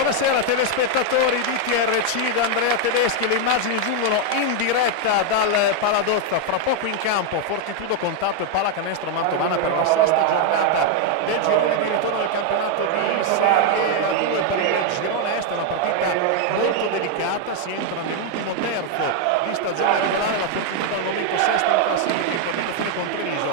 Buonasera telespettatori di TRC da Andrea Tedeschi, le immagini giungono in diretta dal Paladozza, fra poco in campo Fortitudo Contatto e Pallacanestro Mantovana per la sesta giornata del girone di ritorno del campionato di Serie A2 per il girone est, una partita molto delicata, si entra nell'ultimo terzo di stagione regolare, la Fortitudo al momento sesta in classifica in competizione con Treviso,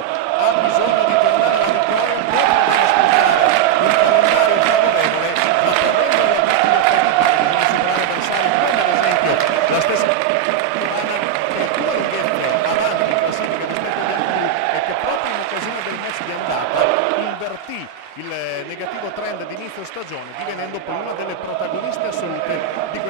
ha bisogno di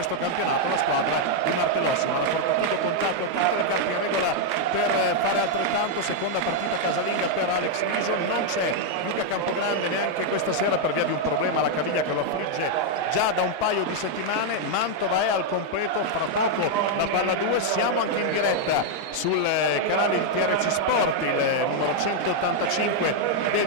questo campionato la squadra di Martellossimo ha portato contatto le carte in regola per fare altrettanto seconda partita casalinga per Alex Liso non c'è Luca Campogrande neanche questa sera per via di un problema alla caviglia che lo affligge già da un paio di settimane. Mantova è al completo fra poco la palla 2 siamo anche in diretta sul canale di TRC Sport il numero 185 del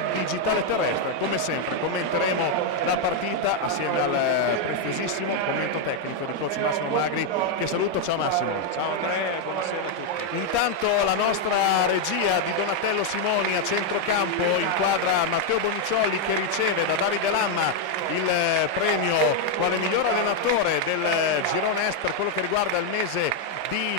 digitale terrestre come sempre. Commenteremo la partita assieme al preziosissimo commento tecnico di coach Massimo Magri che saluto. Ciao Massimo. Ciao Andrea buonasera a tutti. Intanto la nostra regia di Donatello Simoni a centrocampo inquadra Matteo Boniciolli che riceve da Davide Lamma il premio quale miglior allenatore del girone est per quello che riguarda il mese di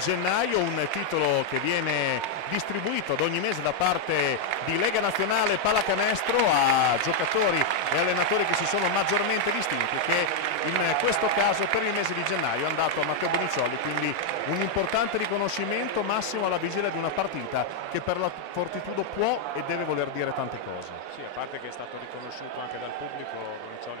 gennaio, un titolo che viene distribuito ad ogni mese da parte di Lega Nazionale Pallacanestro a giocatori e allenatori che si sono maggiormente distinti che in questo caso per il mese di gennaio è andato a Matteo Boniciolli, quindi un importante riconoscimento massimo alla vigilia di una partita che per la Fortitudo può e deve voler dire tante cose. Sì, a parte che è stato riconosciuto anche dal pubblico, Boniccioli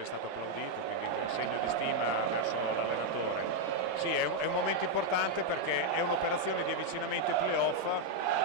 è stato applaudito, quindi un segno di stima verso l'allenatore. Sì, è un, è un momento importante perché è un'operazione di avvicinamento ai playoff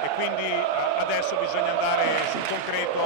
e quindi eh, adesso bisogna andare sul concreto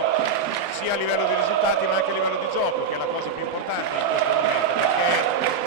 sia a livello di risultati ma anche a livello di gioco, che è la cosa più importante in questo momento, perché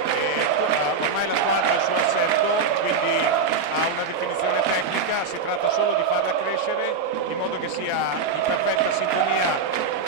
eh, ormai la squadra è suo assetto, quindi ha una definizione tecnica, si tratta solo di farla crescere in modo che sia in perfetta sintonia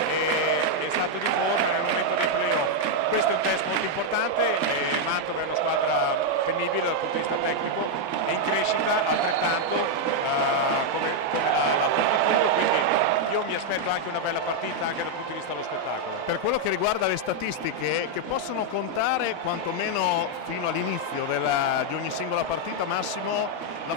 e, e stato di forma nel momento dei playoff. Questo è un test molto importante, e Mantova è una squadra temibile dal punto di vista tecnico e in crescita altrettanto eh, come, come la, la Fortitudo, quindi io mi aspetto anche una bella partita anche dal punto di vista dello spettacolo. Per quello che riguarda le statistiche che possono contare quantomeno fino all'inizio di ogni singola partita, Massimo, la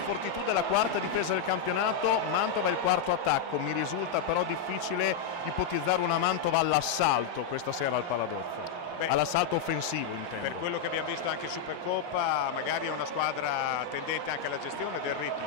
Fortitudo è la quarta difesa del campionato, Mantova è il quarto attacco, mi risulta però difficile ipotizzare una Mantova all'assalto questa sera al Paladozzo. Beh, all'assalto offensivo intendo. Per quello che abbiamo visto anche in Supercoppa, magari è una squadra tendente anche alla gestione del ritmo.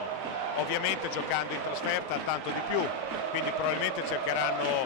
Ovviamente giocando in trasferta tanto di più, quindi probabilmente cercheranno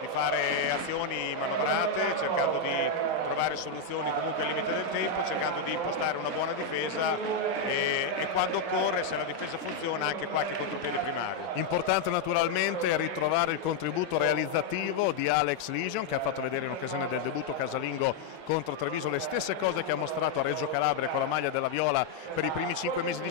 di fare azioni manovrate, cercando di trovare soluzioni comunque al limite del tempo, cercando di impostare una buona difesa e, e quando occorre, se la difesa funziona, anche qualche contropiede primario. Importante naturalmente ritrovare il contributo realizzativo di Alex Legion che ha fatto vedere in occasione del debutto casalingo contro Treviso le stesse cose che ha mostrato a Reggio Calabria con la maglia della Viola per i primi cinque mesi di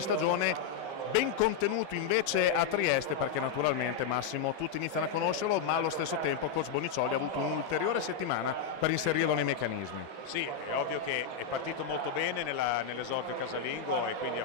stagione. Ben contenuto invece a Trieste perché naturalmente Massimo tutti iniziano a conoscerlo ma allo stesso tempo coach Boniciolli ha avuto un'ulteriore settimana per inserirlo nei meccanismi. Sì, è ovvio che è partito molto bene nella- nell'esordio casalingo e quindi ha,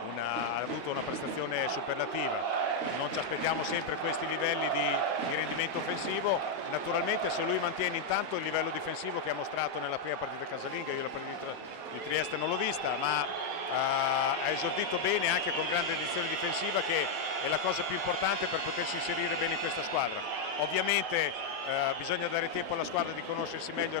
una- ha avuto una prestazione superlativa. Non ci aspettiamo sempre questi livelli di, di rendimento offensivo. Naturalmente se lui mantiene intanto il livello difensivo che ha mostrato nella prima partita casalinga, io la partita di Trieste non l'ho vista, ma ha esordito bene anche con grande edizione difensiva che è la cosa più importante per potersi inserire bene in questa squadra. Ovviamente eh, bisogna dare tempo alla squadra di conoscersi meglio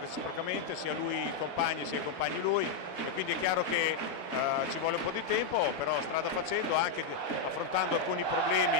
reciprocamente, sia lui i compagni sia i compagni lui e quindi è chiaro che eh, ci vuole un po' di tempo, però strada facendo, anche affrontando alcuni problemi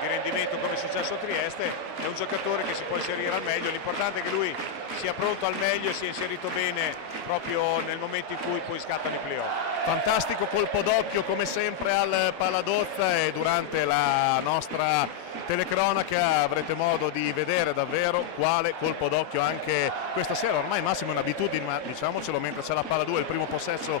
di rendimento come è successo a Trieste, è un giocatore che si può inserire al meglio, l'importante è che lui sia pronto al meglio e sia inserito bene proprio nel momento in cui poi scattano i playoff. Fantastico colpo d'occhio come sempre al Paladozza e durante la nostra telecronaca avrete modo di vedere davvero quale colpo d'occhio anche questa sera. Ormai Massimo è un'abitudine ma diciamocelo mentre c'è la palla 2 il primo possesso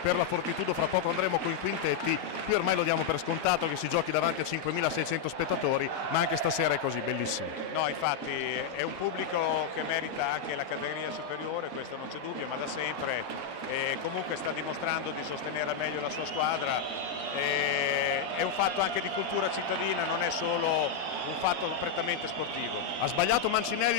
per la Fortitudo. Fra poco andremo con i quintetti. Qui ormai lo diamo per scontato che si giochi davanti a 5.600 spettatori ma anche stasera è così bellissimo. No infatti è un pubblico che merita anche la categoria superiore questo non c'è dubbio ma da sempre e comunque sta dimostrando di sostenere al meglio la sua squadra. E è un fatto anche di cultura cittadina non è solo un fatto prettamente sportivo. Ha sbagliato Mancinelli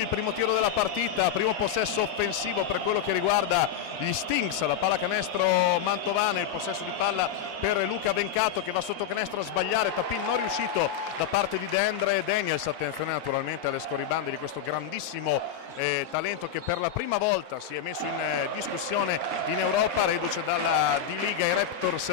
il primo tiro della partita, primo possesso offensivo per quello che riguarda gli Stings, la palla canestro mantovana, il possesso di palla per Luca Vencato che va sotto canestro a sbagliare, Tapin non riuscito da parte di Deandre Daniels, attenzione naturalmente alle scorribande di questo grandissimo eh, talento che per la prima volta si è messo in eh, discussione in Europa, reduce dalla D-Liga i Raptors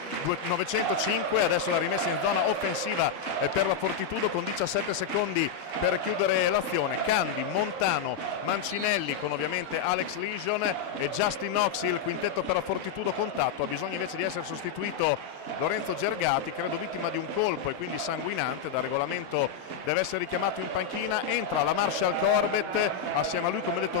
905, adesso la rimessa in zona offensiva eh, per la Fortitudo con 17 secondi per chiudere l'azione, Candi, Montano, Mancinelli con ovviamente Alex Legion e Justin Knox, il quintetto per la Fortitudo contatto, ha bisogno invece di essere sostituito Lorenzo Gergati, credo vittima di un colpo e quindi sanguinante, da regolamento deve essere richiamato in panchina, entra la Marshall Corbett, assieme a lui come detto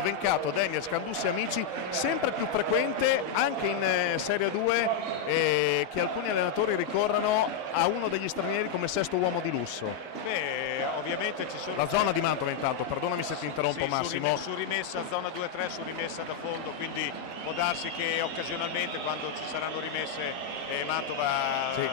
Vencato, Daniel, Scandussi amici, sempre più frequente anche in eh, Serie 2 eh, che alcuni allenatori ricorrano a uno degli stranieri come sesto uomo di lusso. Beh, ovviamente ci sono... La zona di Mantova intanto, perdonami se ti interrompo sì, Massimo. Su rimessa zona 2-3, su rimessa da fondo, quindi può darsi che occasionalmente quando ci saranno rimesse eh, Mantova sì.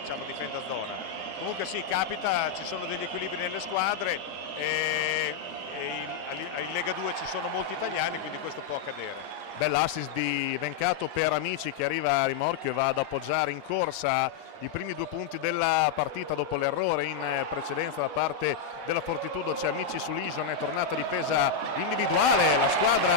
diciamo, difenda zona. Comunque sì, capita, ci sono degli equilibri nelle squadre. Eh, in, in Lega 2 ci sono molti italiani, quindi questo può accadere. Bell'assist di Vencato per Amici che arriva a rimorchio e va ad appoggiare in corsa i primi due punti della partita dopo l'errore in precedenza da parte della Fortitudo. C'è Amici su Ligion, è tornata difesa individuale, la squadra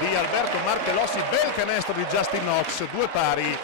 di Alberto Martellossi, bel canestro di Justin Knox, due pari,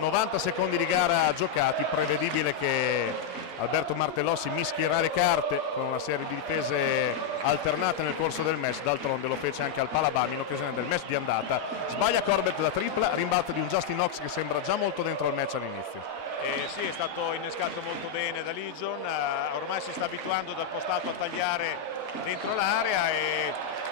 90 secondi di gara giocati, prevedibile che Alberto Martellossi mischierà le carte con una serie di difese alternate nel corso del match, d'altronde lo fece anche al Palabami in occasione del match di andata. Sbaglia Corbett la tripla, rimbalzo di un Justin Knox che sembra già molto dentro il match all'inizio. Eh, sì, è stato innescato molto bene da Legion, uh, ormai si sta abituando dal postato a tagliare dentro l'area e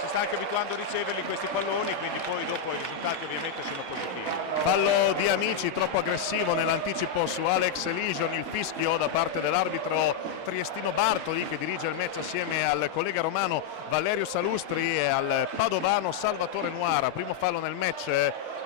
si sta anche abituando a riceverli questi palloni quindi poi dopo i risultati ovviamente sono positivi. Fallo di Amici troppo aggressivo nell'anticipo su Alex Legion il fischio da parte dell'arbitro triestino Bartoli che dirige il match assieme al collega romano Valerio Salustri e al padovano Salvatore Nuara. Primo fallo nel match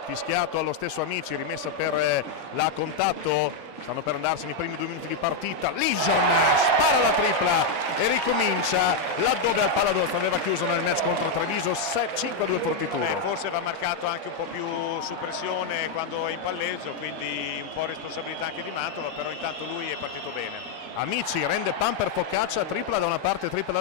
fischiato allo stesso Amici rimessa per la contatto. Stanno per andarsene i primi due minuti di partita. Ligion spara la tripla e ricomincia laddove al Paladozzo aveva chiuso nel match contro Treviso 5-2 Fortitudo. Beh, forse va marcato anche un po' più su pressione quando è in palleggio quindi un po' responsabilità anche di Mantova però intanto lui è partito bene. Amici rende pan per Focaccia tripla da una parte tripla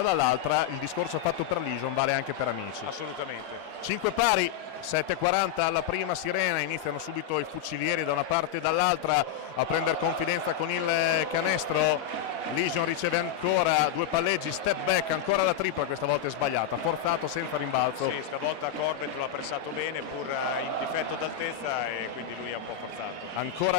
dall'altra. Il discorso fatto per Ligion vale anche per Amici. Assolutamente. 5 pari 7.40 alla prima sirena, iniziano subito i fucilieri da una parte e dall'altra a prendere confidenza con il canestro. Legion riceve ancora due palleggi, step back, ancora la tripla, questa volta è sbagliata, forzato senza rimbalzo. Sì, stavolta Corbett lo ha pressato bene pur eh, in difetto d'altezza e quindi lui è un po' forzato. Ancora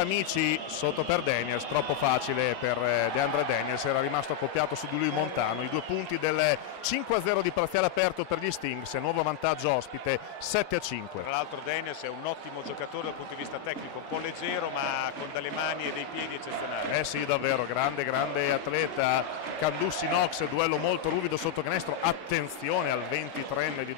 amici sotto per Daniels, troppo facile per eh, DeAndre Daniels, era rimasto accoppiato su di lui Montano. I due punti del 5-0 di parziale aperto per gli Stings, nuovo vantaggio ospite 7-5. 5. Tra l'altro Daniels è un ottimo giocatore dal punto di vista tecnico, un po' leggero ma con delle mani e dei piedi eccezionali. Eh sì, davvero, grande, grande atleta. Candussi Nox, duello molto ruvido sotto canestro. Attenzione al 23enne di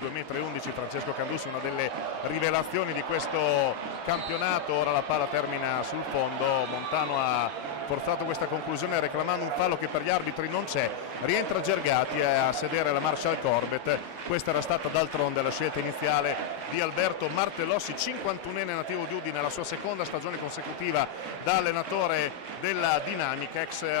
2,11 m, Francesco Candussi, una delle rivelazioni di questo campionato. Ora la palla termina sul fondo, Montano ha forzato questa conclusione reclamando un fallo che per gli arbitri non c'è. Rientra Gergati a sedere la Marshall Corbett. Questa era stata d'altronde la scelta iniziale di Alberto Martellossi, 51enne nativo di Udine, la sua seconda stagione consecutiva da allenatore della Dinamica, ex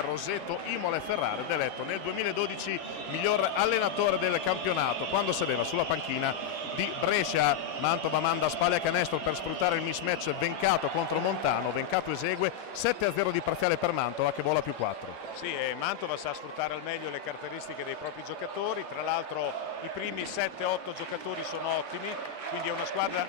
Roseto, Imola e Ferrari, ed eletto nel 2012 miglior allenatore del campionato quando sedeva sulla panchina di Brescia. Mantova manda spalle a canestro per sfruttare il mismatch Vencato contro Montano. Vencato esegue 7-0 di parziale per Mantova che vola più 4. Sì, e Mantova sa sfruttare al meglio le caratteristiche dei propri giocatori, tra l'altro i primi 7-8 giocatori sono ottimi, quindi è una squadra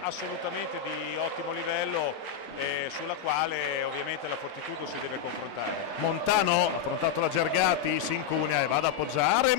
assolutamente di ottimo livello eh, sulla quale ovviamente la Fortitudo si deve confrontare. Montano, affrontato da Gergati, si incugna e va ad appoggiare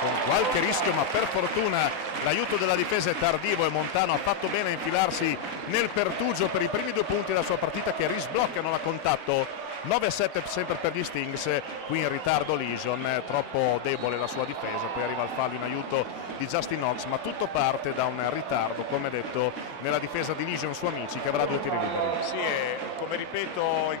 con qualche rischio ma per fortuna l'aiuto della difesa è tardivo e Montano ha fatto bene a infilarsi nel pertugio per i primi due punti della sua partita che risbloccano la contatto 9 a 7 sempre per gli Stings qui in ritardo Legion troppo debole la sua difesa poi arriva il fallo in aiuto di Justin Knox ma tutto parte da un ritardo come detto nella difesa di Legion su Amici che avrà due tiri liberi. Sì come ripeto il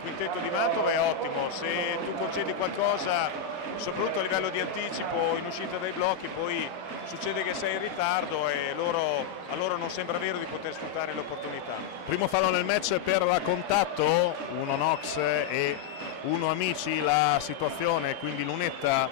quintetto di Mantova è ottimo. Se tu concedi qualcosa soprattutto a livello di anticipo in uscita dai blocchi poi succede che sei in ritardo e loro, a loro non sembra vero di poter sfruttare l'opportunità. Primo fallo nel match per la contatto, uno Nox e uno Amici la situazione, quindi lunetta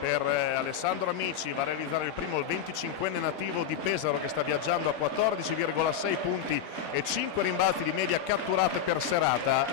per eh, Alessandro Amici va a realizzare il primo il 25enne nativo di Pesaro che sta viaggiando a 14,6 punti e 5 rimbalzi di media catturate per serata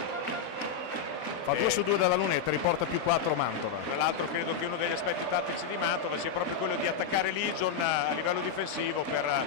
fa 2 su 2 dalla lunetta, riporta più 4 Mantova. Tra l'altro credo che uno degli aspetti tattici di Mantova sia proprio quello di attaccare Legion a livello difensivo per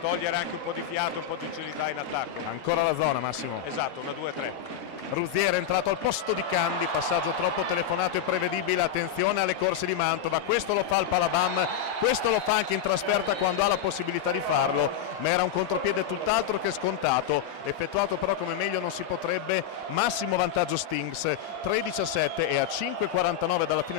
togliere anche un po' di fiato, un po' di utilità in attacco. Ancora la zona Massimo. Esatto, una 2-3. Ruziere è entrato al posto di Candi, passaggio troppo telefonato e prevedibile, attenzione alle corse di Mantova, questo lo fa il Palabam, questo lo fa anche in trasferta quando ha la possibilità di farlo, ma era un contropiede tutt'altro che scontato, effettuato però come meglio non si potrebbe, massimo vantaggio Stings, 13-7 e a 5-49 dalla fine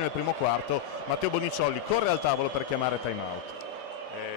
del primo quarto, Matteo Boniciolli corre al tavolo per chiamare time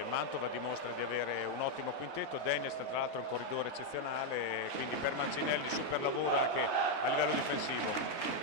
out. Mantova dimostra di avere un ottimo quintetto, Denies tra l'altro è un corridore eccezionale, quindi per Mancinelli super lavoro anche a livello difensivo.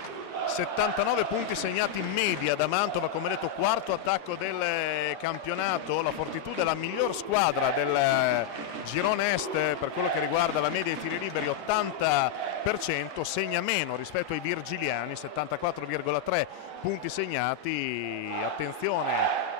79 punti segnati in media da Mantova, come detto quarto attacco del campionato, la Fortitudo è la miglior squadra del girone est per quello che riguarda la media dei tiri liberi, 80%, segna meno rispetto ai virgiliani, 74,3 punti segnati, attenzione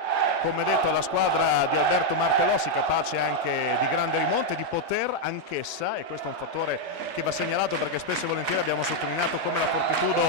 come detto la squadra di Alberto Martellossi capace anche di grande rimonte di poter anch'essa e questo è un fattore che va segnalato perché spesso e volentieri abbiamo sottolineato come la Fortitudo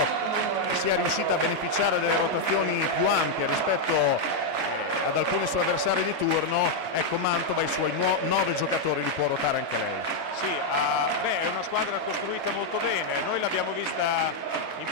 sia riuscita a beneficiare delle rotazioni più ampie rispetto eh, ad alcuni suoi avversari di turno. Ecco Mantova i suoi nove giocatori li può ruotare anche lei. Sì, uh, beh, è una squadra costruita molto bene. Noi l'abbiamo vista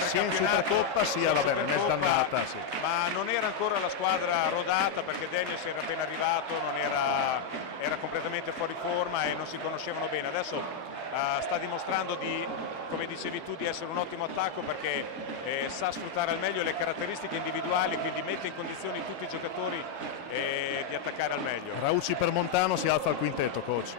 sia in Supercoppa sia vabbè, nel d'andata sì. ma non era ancora la squadra rodata perché Daniels era appena arrivato era, era, completamente fuori forma e non si conoscevano bene. Adesso uh, sta dimostrando di come dicevi tu di essere un ottimo attacco perché eh, sa sfruttare al meglio le caratteristiche individuali quindi mette in condizioni tutti i giocatori eh, di attaccare al meglio. Rauci per Montano si alza al quintetto coach.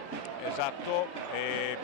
Esatto eh,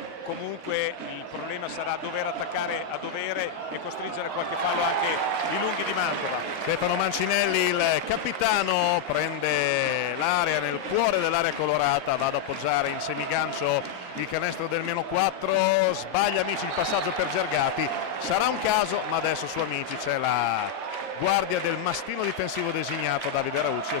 comunque il problema sarà dover attaccare a dovere e costringere qualche fallo anche i lunghi di Mantova. Stefano Mancinelli, il capitano, prende l'area nel cuore dell'area colorata, va ad appoggiare in semigancio il canestro del meno 4, sbaglia Amici il passaggio per Gergati, sarà un caso, ma adesso su Amici c'è la guardia del mastino difensivo designato Davide Raucci e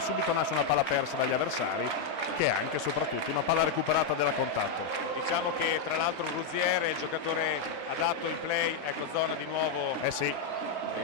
subito nasce una palla persa dagli avversari che è anche e soprattutto una palla recuperata della contatto. Diciamo che tra l'altro Ruziere, il giocatore adatto in play, ecco zona di nuovo. Eh sì,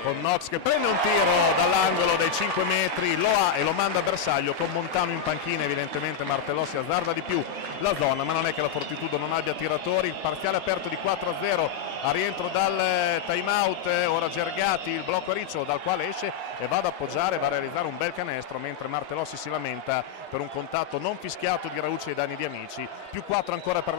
con Knox che prende un tiro dall'angolo dei 5 metri, lo ha e lo manda a bersaglio con Montano in panchina, evidentemente Martellossi azzarda di più la zona, ma non è che la Fortitudo non abbia tiratori, parziale aperto di 4-0 a rientro dal time out, ora Gergati, il blocco a Riccio dal quale esce e va ad appoggiare, va a realizzare un bel canestro mentre Martellossi si lamenta per un contatto non fischiato di Raucci ai danni di amici, più 4 ancora per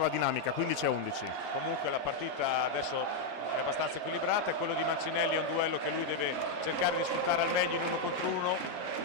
la dinamica, 15-11. Comunque la partita adesso è abbastanza equilibrata e quello di Mancinelli è un duello che lui deve cercare di sfruttare al meglio in uno contro uno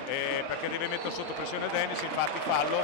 eh, perché deve mettere sotto pressione Dennis, infatti fallo.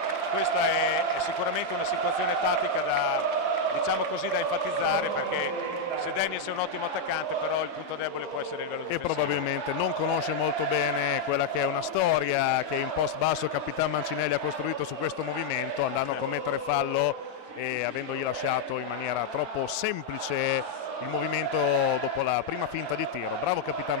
Questa è, è sicuramente una situazione tattica da, diciamo così, da enfatizzare perché se Dennis è un ottimo attaccante però il punto debole può essere il livello difensivo. E probabilmente non conosce molto bene quella che è una storia che in post basso il capitano Mancinelli ha costruito su questo movimento andando a commettere fallo e avendogli lasciato in maniera troppo semplice il movimento dopo la prima finta di tiro. Bravo capitano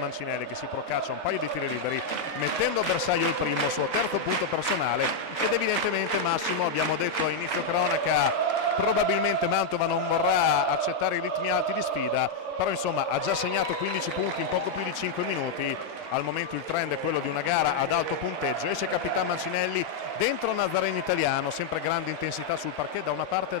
Mancinelli che si procaccia un paio di tiri liberi mettendo a bersaglio il primo, suo terzo punto personale ed evidentemente Massimo, abbiamo detto a inizio cronaca, probabilmente Mantova non vorrà accettare i ritmi alti di sfida però insomma ha già segnato 15 punti in poco più di 5 minuti. Al momento il trend è quello di una gara ad alto punteggio. Esce Capitan Mancinelli dentro Nazareno italiano sempre grande intensità sul parquet da una parte e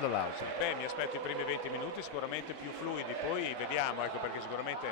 dall'altra. Beh mi aspetto i primi 20 minuti sicuramente più fluidi. Poi vediamo ecco perché sicuramente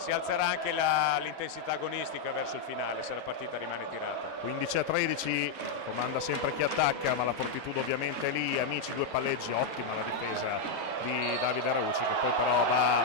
si alzerà anche l'intensità agonistica verso il finale se la partita rimane tirata. 15 a 13 comanda sempre chi attacca ma la fortitudo ovviamente è lì. Amici due palleggi ottima la difesa di Davide Rauci che poi però va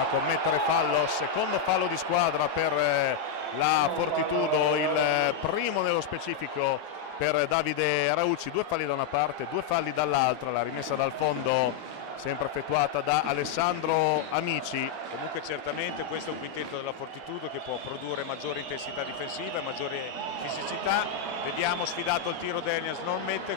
a commettere fallo secondo fallo di squadra per eh, la Fortitudo il primo nello specifico per Davide Rauci due falli da una parte due falli dall'altra la rimessa dal fondo sempre effettuata da Alessandro Amici. Comunque certamente questo è un quintetto della Fortitudo che può produrre maggiore intensità difensiva e maggiore fisicità. Vediamo sfidato il tiro Daniels, non mette,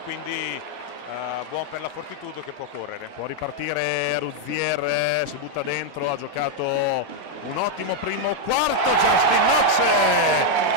quindi uh, buon per la Fortitudo che può correre. Può ripartire Ruzier, eh, si butta dentro, ha giocato un ottimo primo quarto, Justin Knox,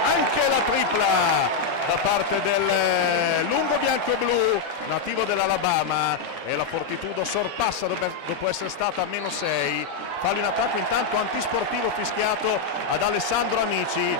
anche la tripla da parte del eh, lungo bianco e blu nativo dell'Alabama e la Fortitudo sorpassa dopo essere stata a meno 6 fallo in attacco intanto antisportivo fischiato ad Alessandro Amici.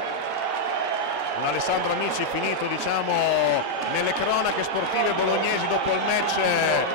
Un Alessandro Amici finito diciamo nelle cronache sportive bolognesi dopo il match eh,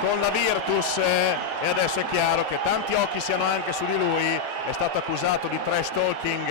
con la Virtus eh, e adesso è chiaro che tanti occhi siano anche su di lui. È stato accusato di trash talking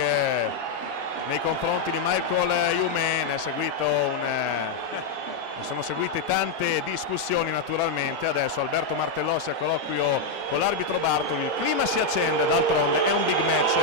nei confronti di Michael Hume, seguito un, eh, sono seguite tante discussioni naturalmente, adesso Alberto Martellossi a colloquio con l'arbitro Bartoli, il clima si accende, d'altronde è un big match.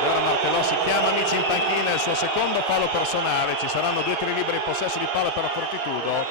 Allora Martellossi chiama amici in panchina, il suo secondo palo personale, ci saranno due tiri liberi in possesso di palo per la Fortitudo,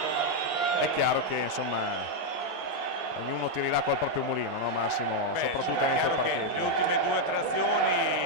è chiaro che insomma ognuno l'acqua al proprio mulino, no Massimo? Beh, Soprattutto in questa partita. Le ultime due trazioni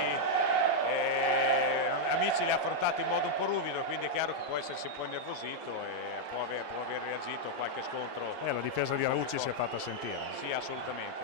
Amici le ha affrontate in modo un po' ruvido, quindi è chiaro che può essersi un po' innervosito e può aver, può aver reagito a qualche scontro. Eh, la difesa di Raucci si è fatta sentire. Sì, assolutamente.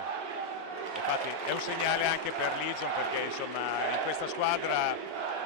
Infatti è un segnale anche per Legion perché insomma in questa squadra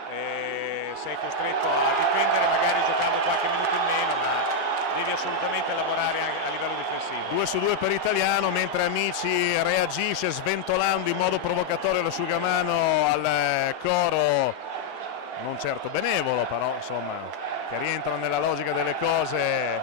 eh, sei costretto a difendere magari giocando qualche minuto in meno, ma devi assolutamente lavorare a livello difensivo. 2 su 2 per Italiano, mentre Amici reagisce sventolando in modo provocatorio l'asciugamano al eh, coro non certo benevolo, però insomma che rientra nella logica delle cose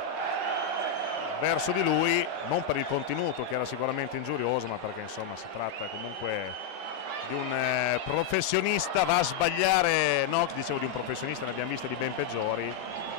verso di lui, non per il contenuto che era sicuramente ingiurioso, ma perché insomma si tratta comunque di un eh, professionista, va a sbagliare Nox, dicevo di un professionista, ne abbiamo viste di ben peggiori,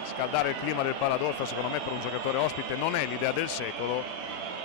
scaldare il clima del Paladolfa secondo me per un giocatore ospite non è l'idea del secolo,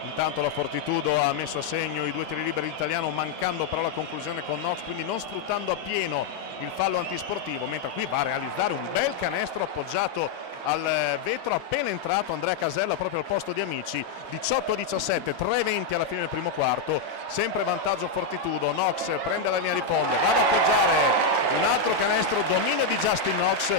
intanto la Fortitudo ha messo a segno i due tiri liberi italiano mancando però la conclusione con Nox, quindi non sfruttando appieno il fallo antisportivo, mentre qui va a realizzare un bel canestro appoggiato al vetro appena entrato Andrea Casella proprio al posto di Amici. 18 a 17 3-20 alla fine del primo quarto sempre vantaggio Fortitudo. Knox prende la linea di fondo va ad appoggiare un altro canestro dominio di Justin Knox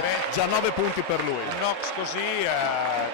Beh, già 9 punti per lui Knox così eh,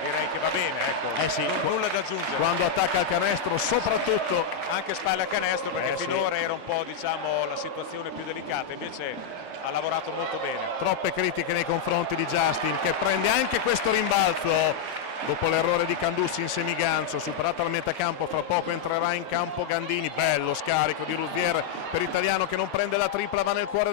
direi che va bene ecco. eh sì, non, nulla da aggiungere quando attacca il canestro soprattutto anche spalla a canestro perché eh finora sì. era un po' diciamo la situazione più delicata invece ha lavorato molto bene. Troppe critiche nei confronti di Justin che prende anche questo rimbalzo dopo l'errore di Candussi in semiganzo superata la metacampo fra poco entrerà in campo Gandini. Bello scarico di Ruzier per Italiano che non prende la tripla va nel cuore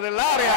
dell'area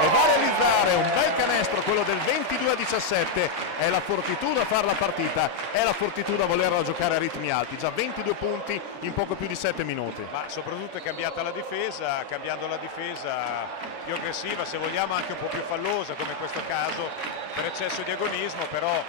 e va a realizzare un bel canestro quello del 22 a 17 è la fortitudo a fare la partita è la fortitudo a volerla giocare a ritmi alti. Già 22 punti in poco più di 7 minuti. Ma soprattutto è cambiata la difesa cambiando la difesa più aggressiva se vogliamo anche un po' più fallosa come in questo caso per eccesso di agonismo però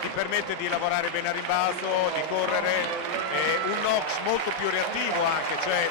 ti permette di lavorare bene a rimbalzo, di correre, eh, un Knox molto più reattivo anche, cioè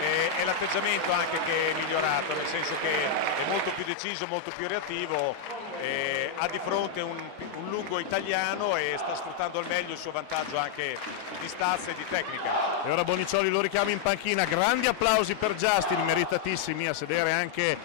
eh, è l'atteggiamento anche che è migliorato, nel senso che è molto più deciso, molto più reattivo, eh, ha di fronte un, un, lungo italiano e sta sfruttando al meglio il suo vantaggio anche di stazza e di tecnica. E ora Bonicioli lo richiama in panchina, grandi applausi per Justin, meritatissimi a sedere anche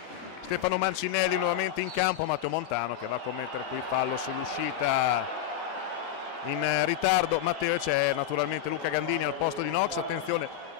Stefano Mancinelli nuovamente in campo, Matteo Montano che va a commettere qui fallo sull'uscita in ritardo Matteo e c'è naturalmente Luca Gandini al posto di Nox. Attenzione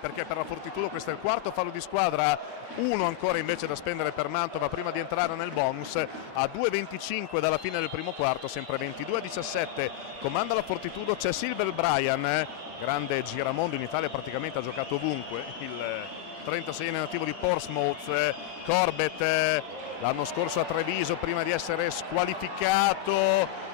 perché per la Fortitudo questo è il quarto fallo di squadra, uno ancora invece da spendere per Mantova prima di entrare nel bonus, a 2.25 dalla fine del primo quarto, sempre 22-17, comanda la Fortitudo, c'è Silver Bryan, grande giramondo in Italia, praticamente ha giocato ovunque, il 36 nativo di Portsmouth, Corbett l'anno scorso a Treviso prima di essere squalificato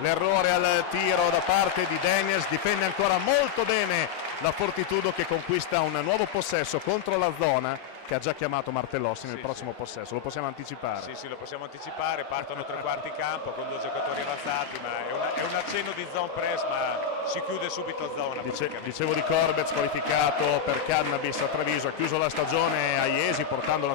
l'errore al tiro da parte di Daniels difende ancora molto bene la Fortitudo che conquista un nuovo possesso contro la zona che ha già chiamato Martellossi nel sì, prossimo sì. possesso, lo possiamo anticipare? Sì, sì, lo possiamo anticipare, partono tre quarti campo con due giocatori avanzati, ma è, una, è, un accenno di zone press, ma si chiude subito zona. Dice, dicevo di Corbett squalificato per Cannabis a Treviso, ha chiuso la stagione a Iesi portando la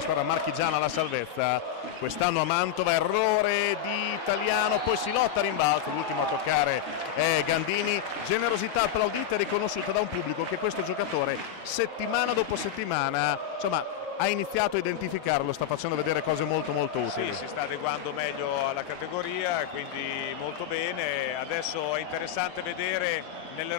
squadra marchigiana alla salvezza, quest'anno a Mantova, errore di Italiano, poi si lotta a rimbalzo, l'ultimo a toccare è Gandini, generosità applaudita e riconosciuta da un pubblico che questo giocatore settimana dopo settimana, insomma ha iniziato a identificarlo, sta facendo vedere cose molto molto utili. Sì, si sta adeguando meglio alla categoria, quindi molto bene. Adesso è interessante vedere nelle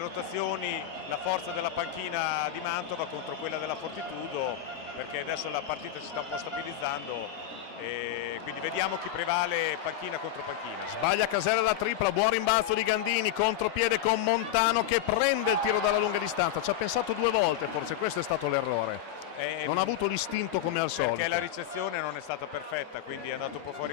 rotazioni la forza della panchina di Mantova contro quella della Fortitudo, perché adesso la partita si sta un po' stabilizzando e quindi vediamo chi prevale panchina contro panchina. Sbaglia Casella la tripla, buon rimbalzo di Gandini, contropiede con Montano che prende il tiro dalla lunga distanza, ci ha pensato due volte, forse questo è stato l'errore. Eh, non ha avuto l'istinto come al solito. Perché la ricezione non è stata perfetta, quindi è andato un po' fuori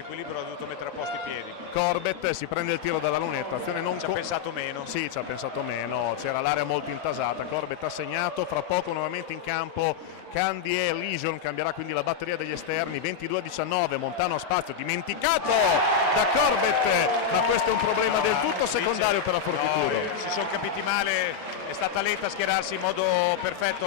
equilibrio, ha dovuto mettere a posto i piedi. Corbett si prende il tiro dalla lunetta, azione non ci ha pensato meno. Sì, ci ha pensato meno, c'era l'area molto intasata. Corbett ha segnato, fra poco nuovamente in campo Candy e Legion, cambierà quindi la batteria degli esterni, 22-19, Montano a spazio, dimenticato da Corbett, ma questo è un problema del tutto secondario per la Fortitudo. No, si sono capiti male, è stata lenta a schierarsi in modo perfetto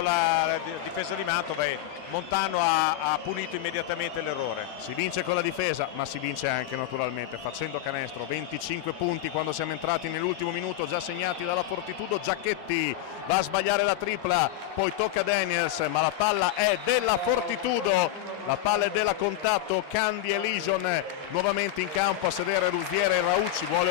la difesa di Mantova e Montano ha, ha punito immediatamente l'errore. Si vince con la difesa, ma si vince anche naturalmente facendo canestro, 25 punti quando siamo entrati nell'ultimo minuto, già segnati dalla Fortitudo, Giacchetti va a sbagliare la tripla, poi tocca Daniels, ma la palla è della Fortitudo, la palla è della Contatto, Candy e Legion nuovamente in campo a sedere Ruziere e Raucci, vuole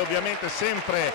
ovviamente sempre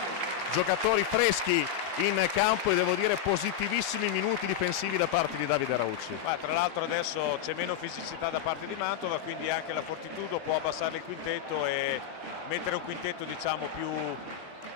giocatori freschi in campo e devo dire positivissimi minuti difensivi da parte di Davide Raucci. Ma tra l'altro adesso c'è meno fisicità da parte di Mantova, quindi anche la Fortitudo può abbassare il quintetto e mettere un quintetto diciamo più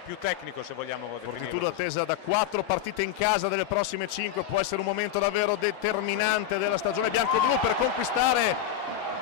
più tecnico se vogliamo Fortitudo attesa da quattro partite in casa delle prossime cinque può essere un momento davvero determinante della stagione. Bianco-blu per conquistare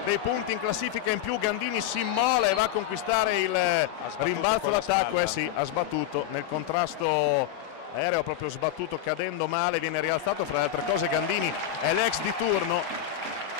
dei punti in classifica in più Gandini si immola e va a conquistare il rimbalzo d'attacco eh sì, ha sbattuto nel contrasto aereo proprio sbattuto cadendo male viene rialzato fra le altre cose Gandini è l'ex di turno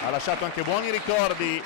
ha lasciato anche buoni ricordi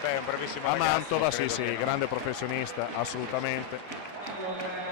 Beh, un bravissimo a Mantova, sì, sì, grande professionista, assolutamente.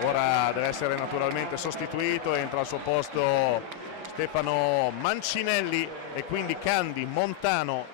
Ora deve essere naturalmente sostituito, entra al suo posto Stefano Mancinelli e quindi Candi, Montano,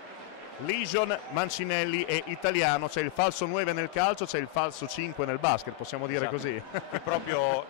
Legion, Mancinelli e Italiano. C'è il falso 9 nel calcio, c'è il falso 5 nel basket, possiamo dire esatto. così. Che proprio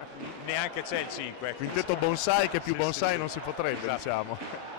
neanche c'è il 5. Quintetto bonsai che più sì, bonsai sì, non si potrebbe, esatto. diciamo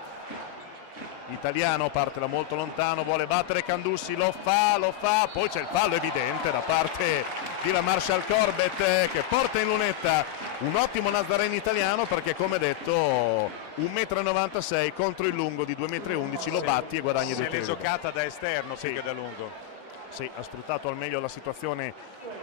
italiano parte da molto lontano vuole battere Candussi lo fa lo fa poi c'è il fallo evidente da parte di la Marshall Corbett eh, che porta in lunetta un ottimo Nazareno italiano perché come detto 1,96 m contro il lungo di 2,11 m lo batti e guadagni due tiri. Se l'è giocata da esterno sì. più che da lungo. Sì, ha sfruttato al meglio la situazione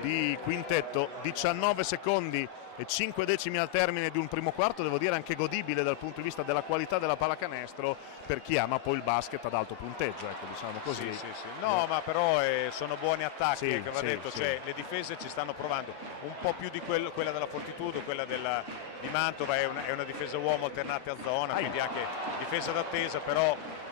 di Quintetto, 19 secondi e 5 decimi al termine di un primo quarto, devo dire anche godibile dal punto di vista della qualità della pallacanestro per chi ama poi il basket ad alto punteggio, ecco, diciamo così. Sì, sì, sì. No, ma però eh, sono buoni attacchi, sì, che va detto, cioè, le difese ci stanno provando, un po' più di quello, quella della Fortitudo, quella della, di Mantova è una, è una difesa uomo alternata a zona, Ai. quindi anche difesa d'attesa, però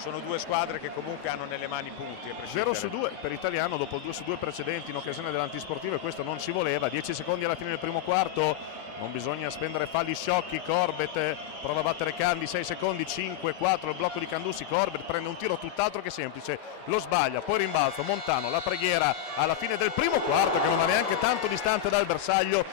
sono due squadre che comunque hanno nelle mani punti. 0 su 2 per Italiano dopo il 2 su 2 precedenti in occasione dell'antisportivo e questo non ci voleva. 10 secondi alla fine del primo quarto, non bisogna spendere falli sciocchi. Corbett prova a battere Candi, 6 secondi, 5, 4, il blocco di Candussi. Corbett prende un tiro tutt'altro che semplice, lo sbaglia, poi rimbalzo. Montano, la preghiera alla fine del primo quarto che non va neanche tanto distante dal bersaglio.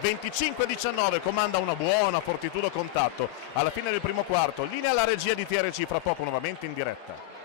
25-19, comanda una buona fortitudo contatto alla fine del primo quarto. Linea alla regia di TRC, fra poco nuovamente in diretta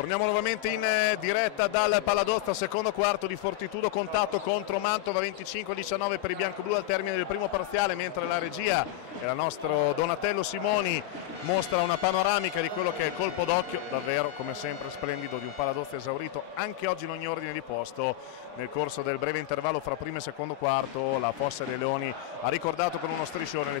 Torniamo nuovamente in eh, diretta dal Paladozza, secondo quarto di Fortitudo, contatto contro Mantova 25-19 per i bianco-blu al termine del primo parziale, mentre la regia e il nostro Donatello Simoni mostra una panoramica di quello che è il colpo d'occhio, davvero come sempre splendido, di un Paladozza esaurito anche oggi in ogni ordine di posto. Nel corso del breve intervallo fra primo e secondo quarto la Fossa dei Leoni ha ricordato con uno striscione le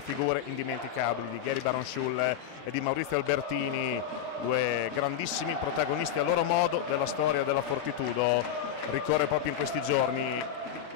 figure indimenticabili di Gary Baron Schul e di Maurizio Albertini, due grandissimi protagonisti a loro modo della storia della Fortitudo. Ricorre proprio in questi giorni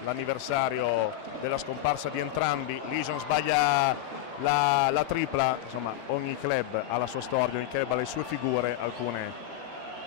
l'anniversario della scomparsa di entrambi. Legion sbaglia la, la, tripla, insomma ogni club ha la sua storia, ogni club ha le sue figure, alcune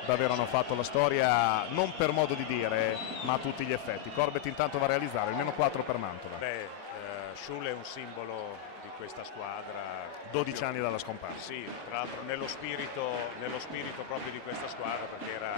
davvero hanno fatto la storia non per modo di dire ma a tutti gli effetti. Corbett intanto va a realizzare, almeno 4 per Mantova. Beh, eh, Schul è un simbolo questa squadra. 12 anni dalla scomparsa. Sì, tra l'altro nello spirito, nello spirito proprio di questa squadra perché era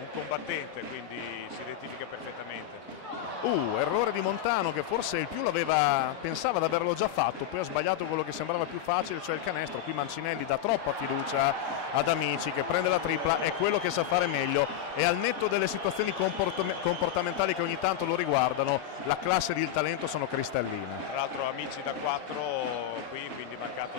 un combattente, quindi si identifica perfettamente. Uh, errore di Montano che forse il più l'aveva, pensava di averlo già fatto, poi ha sbagliato quello che sembrava più facile, cioè il canestro. Qui Mancinelli dà troppa fiducia ad Amici che prende la tripla, è quello che sa fare meglio e al netto delle situazioni comportamentali che ogni tanto lo riguardano, la classe di il talento sono cristalline. Tra l'altro Amici da 4 qui, quindi marcato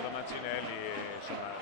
da Mancinelli e insomma,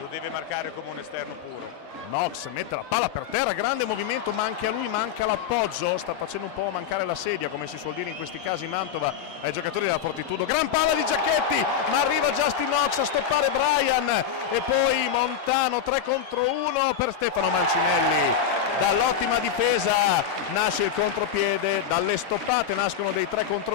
lo deve marcare come un esterno puro. Knox mette la palla per terra, grande movimento, ma anche a lui manca l'appoggio, sta facendo un po' mancare la sedia come si suol dire in questi casi Mantova ai giocatori della Fortitudo, gran palla di Giacchetti, ma arriva Justin Knox a stoppare Brian e poi Montano 3 contro 1 per Stefano Mancinelli dall'ottima difesa nasce il contropiede, dalle stoppate nascono dei 3 contro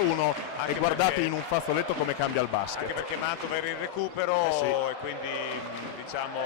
1 anche e guardate perché, in un fazzoletto come cambia il basket. Anche perché Mantova era in recupero eh sì. e quindi diciamo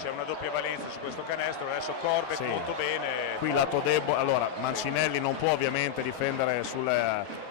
c'è una doppia valenza su questo canestro, adesso Corbett sì. molto bene. Qui lato debole, allora Mancinelli non può ovviamente difendere sulle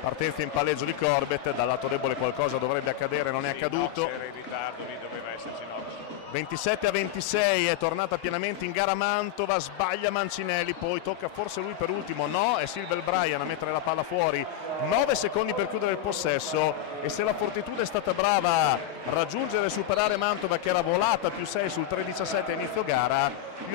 partenze in palleggio di Corbett, dal lato debole qualcosa dovrebbe accadere, non sì, è accaduto. Era in ritardo, lì doveva esserci Knox. 27 a 26 è tornata pienamente in gara Mantova sbaglia Mancinelli poi tocca forse lui per ultimo. No è Silver Bryan a mettere la palla fuori. 9 secondi per chiudere il possesso e se la Fortitudo è stata brava a raggiungere e superare Mantova che era volata più 6 sul 3-17 a inizio gara gli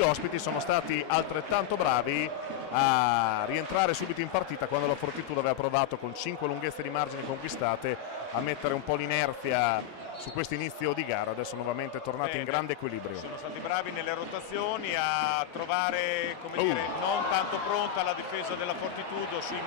ospiti sono stati altrettanto bravi a rientrare subito in partita quando la Fortitudo aveva provato con 5 lunghezze di margine conquistate a mettere un po' l'inerzia su questo inizio di gara, adesso nuovamente tornati Bene. in grande equilibrio. Sono stati bravi nelle rotazioni a trovare, come uh. dire, non tanto pronta la difesa della Fortitudo sui,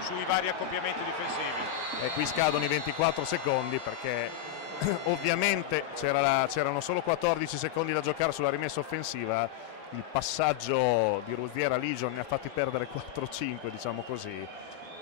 sui vari accoppiamenti difensivi. E qui scadono i 24 secondi perché ovviamente c'era c'erano solo 14 secondi da giocare sulla rimessa offensiva il passaggio di Ruziera Legion ne ha fatti perdere 4-5 diciamo così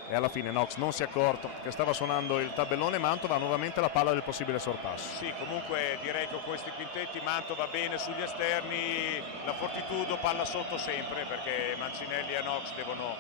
e alla fine Knox non si è accorto che stava suonando il tabellone. Mantova nuovamente la palla del possibile sorpasso. Sì comunque direi che con questi quintetti Mantova bene sugli esterni la Fortitudo palla sotto sempre perché Mancinelli e Knox devono,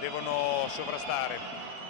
devono sovrastare.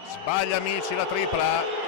Sbaglia Amici la tripla.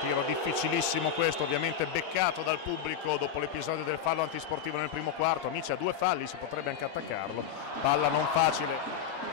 Tiro difficilissimo questo ovviamente beccato dal pubblico dopo l'episodio del fallo antisportivo nel primo quarto. Amici ha due falli si potrebbe anche attaccarlo. Palla non facile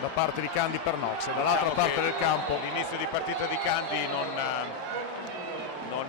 da parte di Candi per Knox e dall'altra diciamo parte del campo. l'inizio di partita di Candi non, non,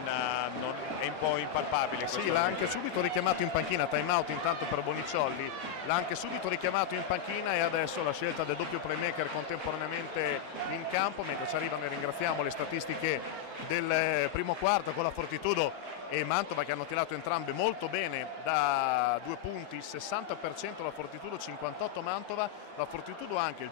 non è un po' impalpabile sì l'ha anche subito richiamato in panchina time out intanto per Bonicciolli l'ha anche subito richiamato in panchina e adesso la scelta del doppio playmaker contemporaneamente in campo mentre ci arrivano e ringraziamo le statistiche del primo quarto con la Fortitudo e Mantova che hanno tirato entrambe molto bene da due punti 60% la Fortitudo 58 Mantova la Fortitudo anche il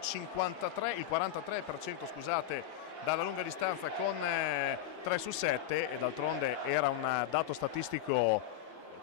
53 il 43% scusate dalla lunga distanza con eh, 3 su 7 e d'altronde era un dato statistico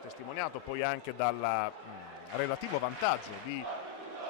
testimoniato poi anche dal mh, relativo vantaggio di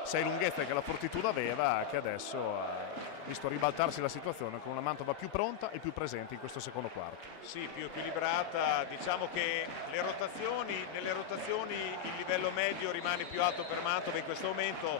6 lunghezze che la Fortitudo aveva che adesso ha visto ribaltarsi la situazione con una Mantova più pronta e più presente in questo secondo quarto. Sì, più equilibrata, diciamo che le rotazioni, nelle rotazioni il livello medio rimane più alto per Mantova in questo momento,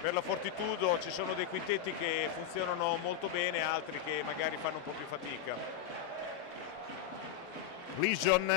per la Fortitudo ci sono dei quintetti che funzionano molto bene, altri che magari fanno un po' più fatica. Legion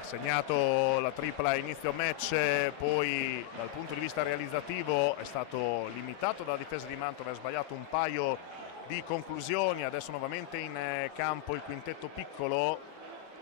ha segnato la tripla a inizio match, poi dal punto di vista realizzativo è stato limitato dalla difesa di Mantova, ha sbagliato un paio di conclusioni, adesso nuovamente in eh, campo il quintetto piccolo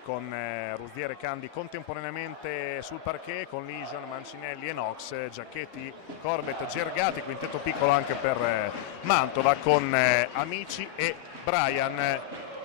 con eh, Ruziere e Candi contemporaneamente sul parquet con Legion, Mancinelli e Nox, Giacchetti, Corbett, Gergati, quintetto piccolo anche per eh, Mantova con Amici e Brian.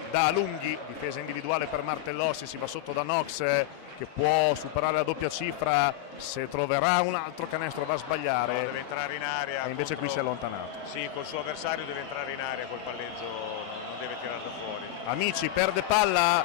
Da Lunghi, difesa individuale per Martellossi, si va sotto da Nox che può superare la doppia cifra se troverà un altro canestro va a sbagliare. No, deve entrare in area. E invece contro... qui si è allontanato. Sì, col suo avversario deve entrare in area col palleggio, non deve tirarlo fuori. Amici perde palla,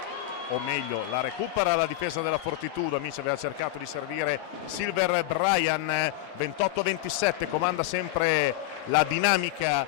o meglio la recupera la difesa della Fortitudo Amici aveva cercato di servire Silver Bryan 28-27 comanda sempre la dinamica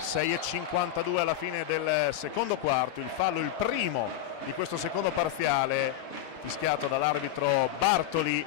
6.52 alla fine del secondo quarto il fallo il primo di questo secondo parziale fischiato dall'arbitro Bartoli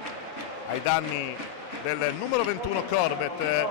ai danni del numero 21 Corbett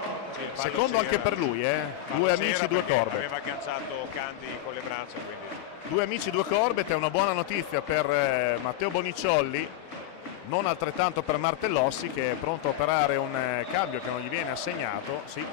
secondo anche c'era. per lui eh? Due amici due Corbett Aveva agganciato Candi con le braccia, quindi Due amici, due Corbett, è una buona notizia per eh, Matteo Boniciolli, non altrettanto per Martellossi che è pronto a operare un eh, cambio che non gli viene assegnato. Sì,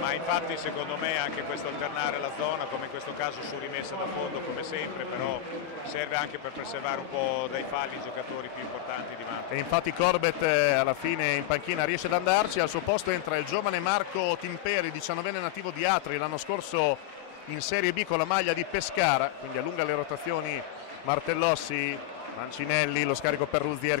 Ma infatti secondo me anche questo alternare la zona, come in questo caso su rimessa da fondo come sempre, però serve anche per preservare un po' dai falli i giocatori più importanti di Mantova. e infatti Corbett eh, alla fine in panchina riesce ad andarci, al suo posto entra il giovane Marco Timperi, 19enne nativo di Atri, l'anno scorso in Serie B con la maglia di Pescara, quindi allunga le rotazioni Martellossi, Mancinelli, lo scarico per Ruzier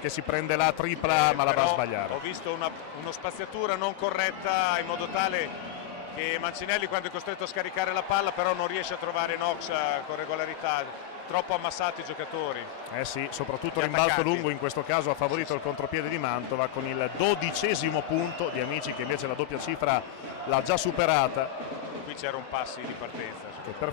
che si prende la tripla Eh, ma la va a sbagliare. Ho visto una, uno spaziatura non corretta in modo tale che Mancinelli quando è costretto a scaricare la palla però non riesce a trovare Nox eh, con regolarità, troppo ammassati i giocatori. Eh sì, soprattutto rimbalzo lungo in questo caso ha favorito il contropiede di Mantova con il dodicesimo punto di Amici che invece la doppia cifra l'ha già superata Qui c'era un passi di partenza. che per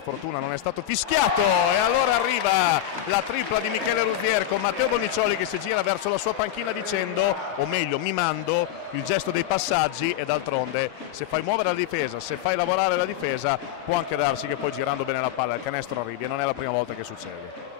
fortuna non è stato fischiato e allora arriva la tripla di Michele Ruzier con Matteo Bonicioli che si gira verso la sua panchina dicendo o meglio mimando il gesto dei passaggi e d'altronde se fai muovere la difesa se fai lavorare la difesa può anche darsi che poi girando bene la palla il canestro arrivi e non è la prima volta che succede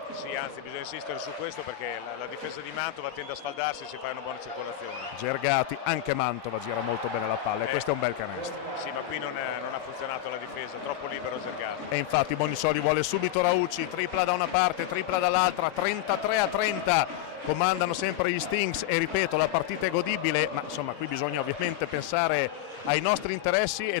Sì, anzi bisogna insistere su questo perché la, la difesa di Mantova tende a sfaldarsi se fa una buona circolazione. Gergati anche Mantova gira molto bene la palla e Eh. questo è un bel canestro Sì, ma qui non, è- non ha funzionato la difesa, troppo libero Zergato. E infatti Bonisoli vuole subito Raucci, tripla da una parte, tripla dall'altra, 33 a 30. Comandano sempre gli Stings e ripeto la partita è godibile, ma insomma qui bisogna ovviamente pensare ai nostri interessi e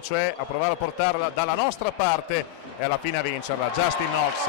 cioè a provare a portarla dalla nostra parte e alla fine a vincerla. Justin Knox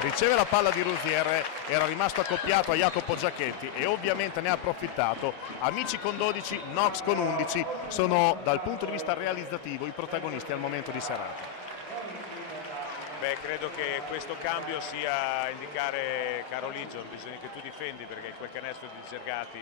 riceve la palla di Ruzier, era rimasto accoppiato a Jacopo Giacchetti e ovviamente ne ha approfittato. Amici con 12, Knox con 11 sono dal punto di vista realizzativo i protagonisti al momento di serata. Beh, credo che questo cambio sia a indicare, caro Ligion, bisogna che tu difendi perché quel canestro di Zergati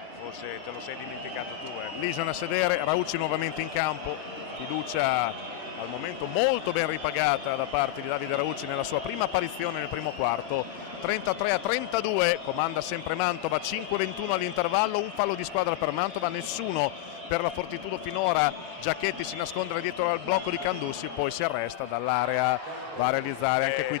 forse te lo sei dimenticato tu. Eh. Legion a sedere, Raucci nuovamente in campo, fiducia al momento molto ben ripagata da parte di Davide Raucci nella sua prima apparizione nel primo quarto, 33 a 32, comanda sempre Mantova, 5-21 all'intervallo, un fallo di squadra per Mantova, nessuno per la Fortitudo finora, Giacchetti si nasconde dietro al blocco di Candussi, poi si arresta dall'area, va a realizzare anche Eh, qui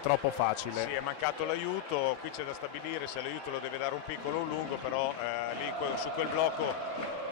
troppo facile. Sì, è mancato l'aiuto, qui c'è da stabilire se l'aiuto lo deve dare un piccolo o un lungo, però eh, lì su quel blocco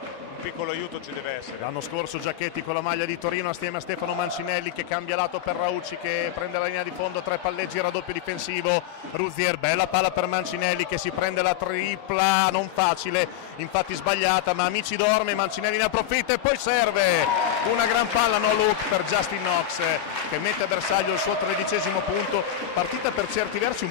un piccolo aiuto ci deve essere. L'anno scorso Giacchetti con la maglia di Torino assieme a Stefano Mancinelli che cambia lato per Raucci che prende la linea di fondo, tre palleggi, raddoppio difensivo, Ruzier, bella palla per Mancinelli che si prende la tripla, non facile, infatti sbagliata, ma Amici dorme, Mancinelli ne approfitta e poi serve una gran palla no look per Justin Knox che mette a bersaglio il suo tredicesimo punto, partita per certi versi un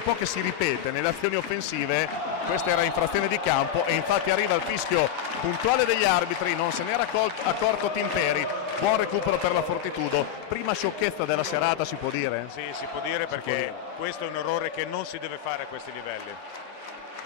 po' che si ripete nelle azioni offensive, questa era infrazione di campo e infatti arriva il fischio puntuale degli arbitri, non se n'era accolt- accorto Timperi, buon recupero per la Fortitudo, prima sciocchezza della serata si può dire? Sì, si può dire può perché dire. questo è un errore che non si deve fare a questi livelli.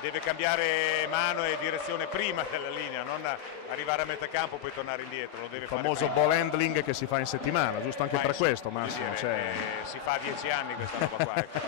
Deve cambiare mano e direzione prima della linea, non arrivare a metà campo e poi tornare indietro. Lo deve Il famoso ball handling che si fa in settimana, giusto anche Ma per questo Massimo? dire, cioè- eh, si fa a dieci anni questa roba qua. ecco.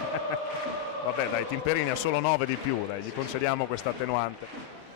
Vabbè dai, Timperini ha solo 9 di più, dai, gli concediamo questa attenuante.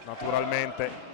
Naturalmente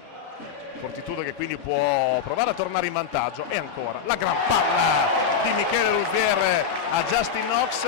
Fortitudo che quindi può provare a tornare in vantaggio e ancora la gran palla di Michele Ruzier a Justin Knox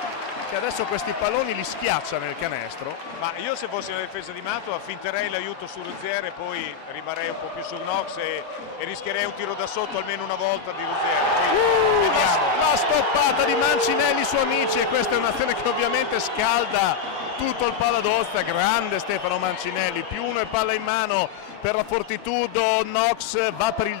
che adesso questi palloni li schiaccia nel canestro. Ma io se fossi nella difesa di Mantova finterei l'aiuto su Ruzier e poi rimarrei un po' più su Knox e, e rischierei un tiro da sotto almeno una volta di Ruzier. Quindi, vediamo. La stoppata di Mancinelli su Amici e questa è un'azione che ovviamente scalda tutto il paladostra, grande Stefano Mancinelli, più uno e palla in mano per la Fortitudo, Knox va per il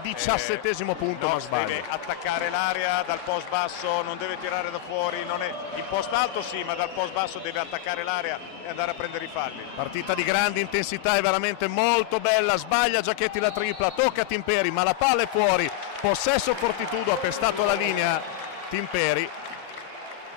diciassettesimo eh, punto, Knox ma sbaglia. deve attaccare l'area dal post basso, non deve tirare da fuori, non è in post alto sì, ma dal post basso deve attaccare l'area e andare a prendere i falli. Partita di grande intensità, è veramente molto bella, sbaglia Giacchetti la tripla, tocca Timperi, ma la palla è fuori, possesso Fortitudo, ha pestato la linea Timperi,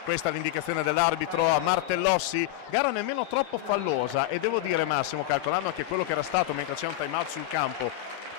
questa è l'indicazione dell'arbitro a Martellossi. Gara nemmeno troppo fallosa. E devo dire Massimo calcolando anche quello che era stato mentre c'è un time out sul campo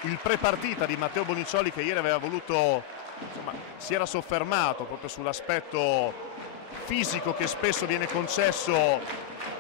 il prepartita di Matteo Boniccioli che ieri aveva voluto insomma si era soffermato proprio sull'aspetto fisico che spesso viene concesso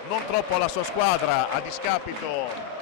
non troppo alla sua squadra a discapito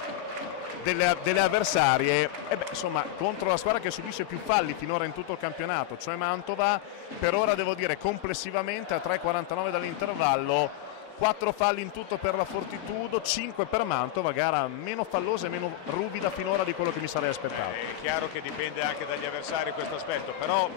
delle, delle avversarie beh, insomma contro la squadra che subisce più falli finora in tutto il campionato cioè Mantova per ora devo dire complessivamente a 3.49 dall'intervallo 4 falli in tutto per la Fortitudo, 5 per Mantova, gara meno fallosa e meno ruvida finora di quello che mi sarei aspettato. È chiaro che dipende anche dagli avversari questo aspetto, però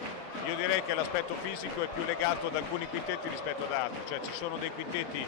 io direi che l'aspetto fisico è più legato ad alcuni quintetti rispetto ad altri, cioè ci sono dei quintetti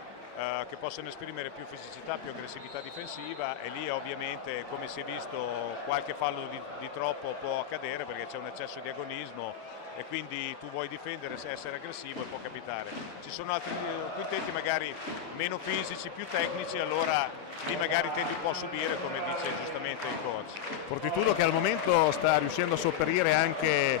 eh, che possono esprimere più fisicità, più aggressività difensiva e lì ovviamente come si è visto qualche fallo di, di troppo può accadere perché c'è un eccesso di agonismo e quindi tu vuoi difendere, essere aggressivo e può capitare. Ci sono altri quintetti magari meno fisici, più tecnici, allora lì magari tendi un po' a subire come dice giustamente il coach. Fortitudo che al momento sta riuscendo a sopperire anche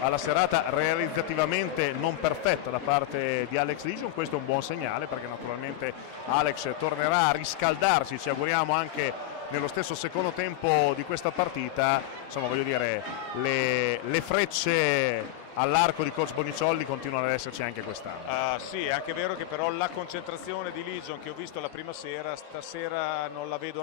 alla serata realizzativamente non perfetta da parte di Alex Legion, questo è un buon segnale perché naturalmente Alex tornerà a riscaldarsi, ci auguriamo anche nello stesso secondo tempo di questa partita, insomma voglio dire, le, le frecce all'arco di coach Boniciolli continuano ad esserci anche quest'anno. Uh, sì, è anche vero che però la concentrazione di Legion che ho visto la prima sera, stasera non la vedo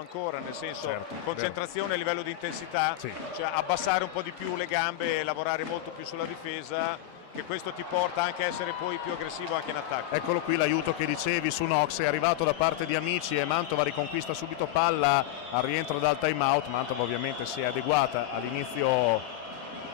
ancora, nel senso certo, concentrazione a livello di intensità, sì. cioè abbassare un po' di più le gambe e lavorare molto più sulla difesa che questo ti porta anche a essere poi più aggressivo anche in attacco. Eccolo qui l'aiuto che dicevi su Nox, è arrivato da parte di Amici e Mantova riconquista subito palla al rientro dal time out, Mantova ovviamente si è adeguata all'inizio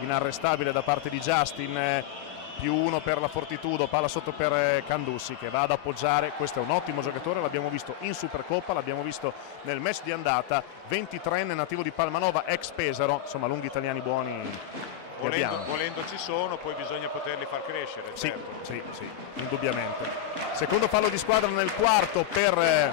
inarrestabile da parte di Justin eh, più uno per la Fortitudo, palla sotto per eh, Candussi che va ad appoggiare, questo è un ottimo giocatore, l'abbiamo visto in Supercoppa, l'abbiamo visto nel match di andata, 23enne nativo di Palmanova, ex Pesaro, insomma lunghi italiani buoni. Volendo, volendo, ci sono, poi bisogna poterli far crescere. Sì, certo. sì, sì, indubbiamente. Secondo fallo di squadra nel quarto per eh,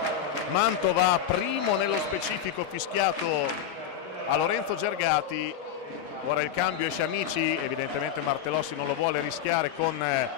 Mantova, primo nello specifico fischiato a Lorenzo Gergati ora il cambio esce Amici evidentemente Martellossi non lo vuole rischiare con eh,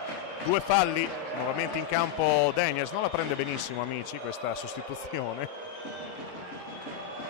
due falli nuovamente in campo Daniels non la prende benissimo Amici questa sostituzione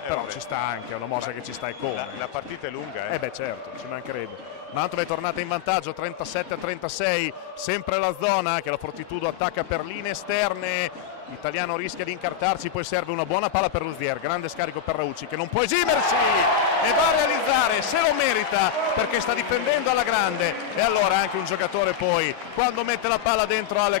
eh, però ci sta anche, è una mossa che ci sta e come. La, la partita è lunga, eh? Eh beh certo, ci mancherebbe. Mantova è tornata in vantaggio 37 a 36, sempre la zona che la Fortitudo attacca per linee esterne Italiano rischia di incartarsi, poi serve una buona palla per Luzier, grande scarico per Raucci che non può esimersi e va a realizzare, se lo merita perché sta difendendo alla grande e allora anche un giocatore poi quando mette la palla dentro al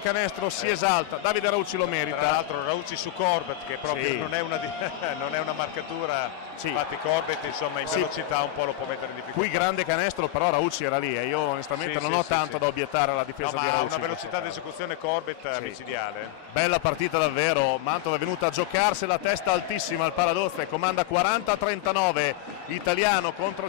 canestro si esalta, Davide Raucci lo merita. Tra l'altro Raucci su Corbett che proprio sì. non, è una, non, è una, marcatura, sì. infatti Corbett insomma in velocità sì. un po' lo può mettere in difficoltà. Qui grande canestro però Raucci era lì e io onestamente non ho tanto da obiettare alla difesa no, di Raucci. Una velocità di esecuzione Corbett micidiale. Bella partita davvero, Mantova è venuta a giocarsi la testa altissima al Paladozza e comanda 40-39, italiano contro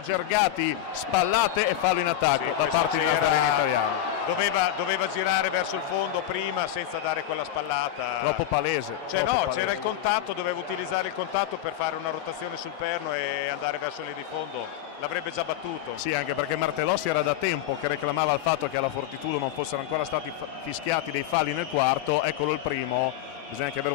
Gergati, spallate e fallo in attacco sì, da parte di Nazareno italiano. Doveva, doveva, girare verso il fondo prima senza dare quella spallata. Troppo palese. Cioè troppo no, palese. c'era il contatto, doveva utilizzare il contatto per fare una rotazione sul perno e andare verso lì di fondo. L'avrebbe già battuto. Sì, anche perché Martellossi era da tempo che reclamava il fatto che alla Fortitudo non fossero ancora stati fischiati dei falli nel quarto. Eccolo il primo bisogna anche avere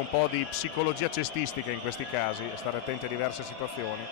un po' di psicologia cestistica in questi casi e stare attenti a diverse situazioni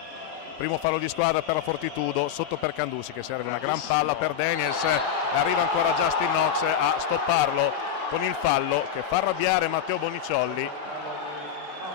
primo fallo di squadra per la Fortitudo sotto per Candusi che serve una gran palla per Daniels arriva ancora Justin Knox a stopparlo con il fallo che fa arrabbiare Matteo Boniciolli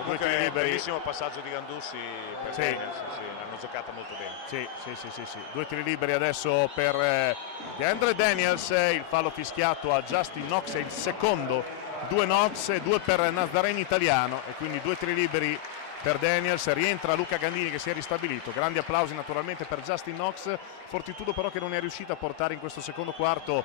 comunque è un bellissimo passaggio di Gandussi per sì. Daniels sì, l'hanno giocata molto bene. Sì, sì, sì, sì, sì. due tiri liberi adesso per eh, Andre Daniels il fallo fischiato a Justin Knox è il secondo. Due Knox e due per Nazareni italiano. E quindi due tiri liberi per Daniels, rientra Luca Gandini che si è ristabilito, grandi applausi naturalmente per Justin Knox, Fortitudo però che non è riuscito a portare in questo secondo quarto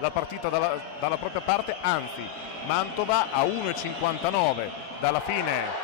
la partita dalla, dalla propria parte, anzi Mantova a 1,59 dalla fine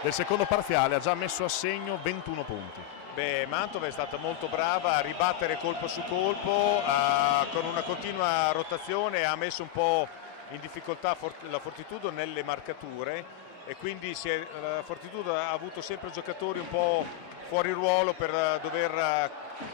del secondo parziale ha già messo a segno 21 punti. Beh, Mantova è stata molto brava a ribattere colpo su colpo, a, con una continua rotazione ha messo un po' in difficoltà la Fortitudo nelle marcature e quindi è, la Fortitudo ha avuto sempre giocatori un po' fuori ruolo per dover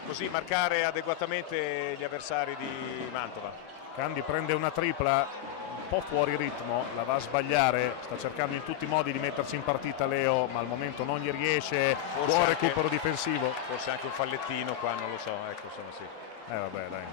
così marcare adeguatamente gli avversari di Mantova. Candi prende una tripla un po' fuori ritmo, la va a sbagliare, sta cercando in tutti i modi di mettersi in partita Leo, ma al momento non gli riesce, forse buon anche, recupero difensivo. Forse anche un fallettino qua, non lo so, ecco, insomma sì. Eh vabbè dai,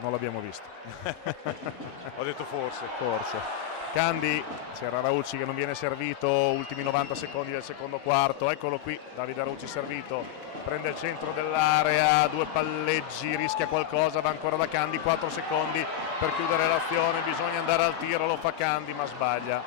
non l'abbiamo visto. Ho detto forse. Forse. Candi, c'era Raucci che non viene servito, ultimi 90 secondi del secondo quarto, eccolo qui, Davide Raucci servito, prende il centro dell'area, due palleggi, rischia qualcosa, va ancora da Candi, 4 secondi per chiudere l'azione, bisogna andare al tiro, lo fa Candi ma sbaglia.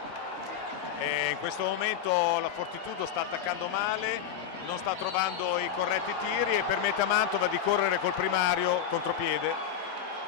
E in questo momento la Fortitudo sta attaccando male, non sta trovando i corretti tiri e permette a Mantova di correre col primario contropiede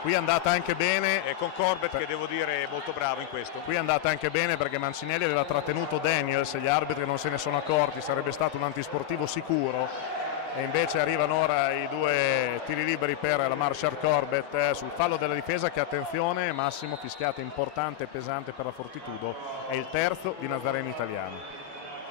Qui è andata anche bene. E con Corbett che devo dire è molto bravo in questo. Qui è andata anche bene perché Mancinelli aveva trattenuto Daniels, gli arbitri non se ne sono accorti, sarebbe stato un antisportivo sicuro. E invece arrivano ora i due tiri liberi per la Marshall Corbett eh, sul fallo della difesa che attenzione, Massimo fischiata importante e pesante per la Fortitudo, è il terzo di Nazareno italiano.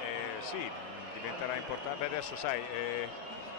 Eh, sì, diventerà importante. Beh, adesso sai, eh,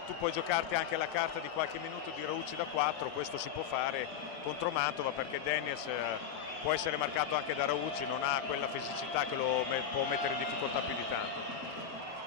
tu puoi giocarti anche la carta di qualche minuto di Raucci da 4, questo si può fare contro Mantova perché Daniels eh, può essere marcato anche da Raucci, non ha quella fisicità che lo può mettere in difficoltà più di tanto.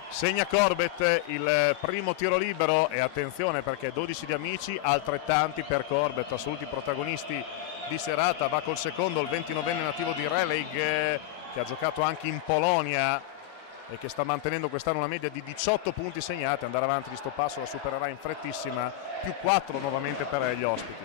Segna Corbett il primo tiro libero e attenzione perché 12 di amici, altrettanti per Corbett, assoluti protagonisti di serata, va col secondo il 29enne nativo di Relig eh, che ha giocato anche in Polonia e che sta mantenendo quest'anno una media di 18 punti segnati, andare avanti di sto passo la supererà in frettissima, più 4 nuovamente per gli ospiti.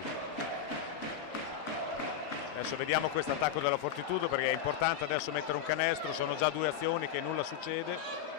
Adesso vediamo questo attacco della Fortitudo perché è importante adesso mettere un canestro, sono già due azioni che nulla succede.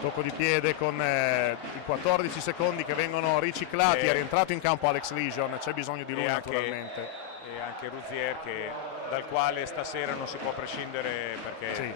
Tocco di piede con eh, i 14 secondi che vengono riciclati, e... è rientrato in campo Alex Legion, c'è bisogno di lui e naturalmente. Anche, e anche Ruzier che, dal quale stasera non si può prescindere perché sì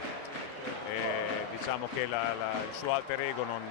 e diciamo che la, la, il suo alter ego non,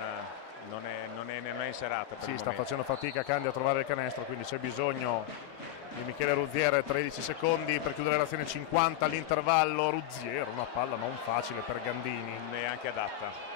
non, è, non, è, non è, in serata. sì, sta facendo fatica Candi a trovare il canestro, quindi c'è bisogno di Michele Ruzziere, 13 secondi per chiudere l'azione 50 all'intervallo. Ruzziere, una palla non facile per Gandini. Neanche adatta.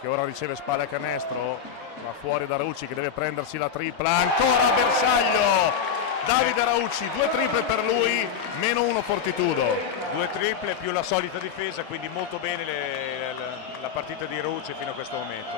Che ora riceve spalle a canestro, va fuori da Rucci che deve prendersi la tripla. Ancora Bersaglio! Davide Raucci, due triple per lui, meno uno Fortitudo. Due triple più la solita difesa, quindi molto bene le, le, la partita di Raucci fino a questo momento.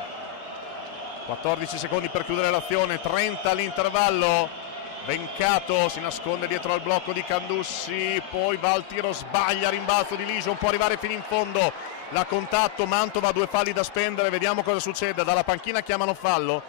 14 secondi per chiudere l'azione, 30 all'intervallo. Vencato si nasconde dietro al blocco di Candussi, poi va al tiro, sbaglia, rimbalzo di Ligio, può arrivare fino in fondo. La contatto, Mantova, due falli da spendere, vediamo cosa succede. Dalla panchina chiamano fallo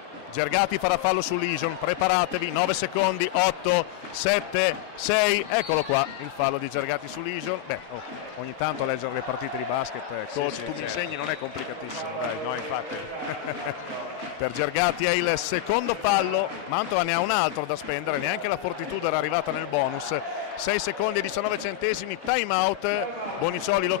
Gergati farà fallo su Legion, preparatevi, 9 secondi, 8, 7, 6, eccolo qua il fallo di Gergati su Legion. Beh, oh, ogni tanto leggere le partite di basket, eh, coach, sì, sì, tu certo. mi insegni, non è complicatissimo, dai. No, infatti. per Gergati è il secondo fallo, Mantova ne ha un altro da spendere, neanche la Fortitudo era arrivata nel bonus. 6 secondi e 19 centesimi, time out, Bonicioli lo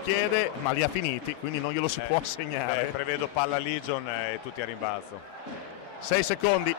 chiede, ma li ha finiti, quindi non glielo si eh, può assegnare. Beh, prevedo palla Legion e tutti a rimbalzo. 6 secondi.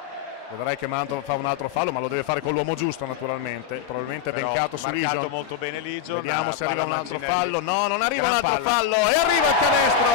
Vedrai che Manto fa un altro fallo ma lo deve fare con l'uomo giusto naturalmente. Probabilmente Però bencato su Legion. molto bene Legion vediamo se arriva un altro fallo. No non arriva Gran un altro palla. fallo. E arriva il canestro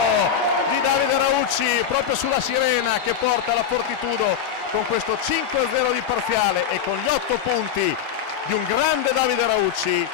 di Davide Raucci proprio sulla sirena che porta la Fortitudo con questo 5-0 di parziale e con gli 8 punti di un grande Davide Raucci.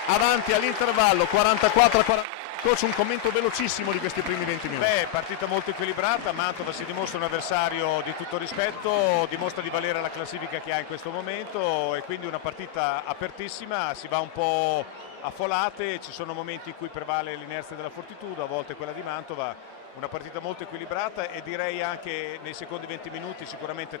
Avanti all'intervallo 44 40 Coach, un commento velocissimo di questi primi 20 minuti. Beh, partita molto equilibrata, Mantova si dimostra un avversario di tutto rispetto, dimostra di valere la classifica che ha in questo momento e quindi una partita apertissima, si va un po' a folate, ci sono momenti in cui prevale l'inerzia della Fortitudo, a volte quella di Mantova una partita molto equilibrata e direi anche nei secondi 20 minuti sicuramente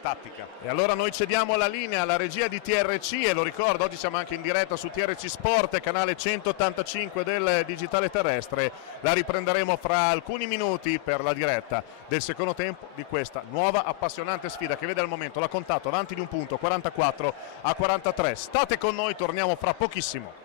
tattica. E allora noi cediamo la linea alla regia di TRC e lo ricordo, oggi siamo anche in diretta su TRC Sport, canale 185 del digitale terrestre. La riprenderemo fra alcuni minuti per la diretta del secondo tempo di questa nuova appassionante sfida che vede al momento la contatto avanti di un punto 44 a 43. State con noi, torniamo fra pochissimo.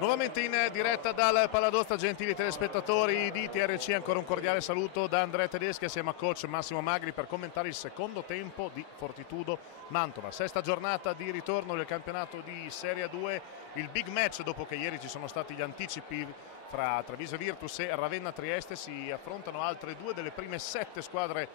Nuovamente in diretta dal Paladosta, gentili telespettatori di TRC, ancora un cordiale saluto da Andrea Tedeschi assieme a coach Massimo Magri per commentare il secondo tempo di Fortitudo Mantova. Sesta giornata di ritorno del campionato di Serie 2, il big match dopo che ieri ci sono stati gli anticipi fra Treviso Virtus e Ravenna Trieste, si affrontano altre due delle prime sette squadre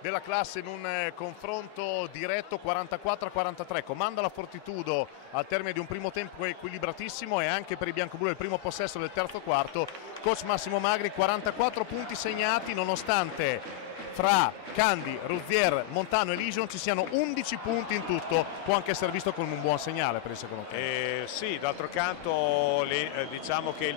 della classe in un eh, confronto diretto 44-43 comanda la Fortitudo al termine di un primo tempo equilibratissimo e anche per i biancoblù il primo possesso del terzo quarto. Coach Massimo Magri 44 punti segnati nonostante fra Candi, Ruzier, Montano e Lision ci siano 11 punti in tutto, può anche essere visto come un buon segnale per il secondo tempo. Eh, sì, d'altro canto le, eh, diciamo che il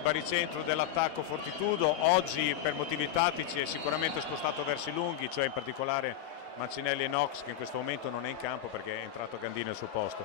baricentro dell'attacco Fortitudo oggi per motivi tattici è sicuramente spostato verso i lunghi, cioè in particolare Mancinelli e Knox che in questo momento non è in campo perché è entrato Gandini al suo posto.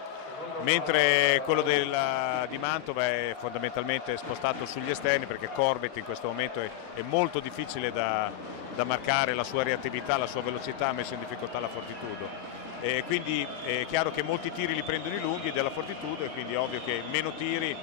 Mentre quello della, di Mantova è fondamentalmente spostato sugli esterni perché Corbett in questo momento è, è molto difficile da, da, marcare la sua reattività, la sua velocità ha messo in difficoltà la Fortitudo. E quindi è chiaro che molti tiri li prendono i lunghi della Fortitudo e quindi è ovvio che meno tiri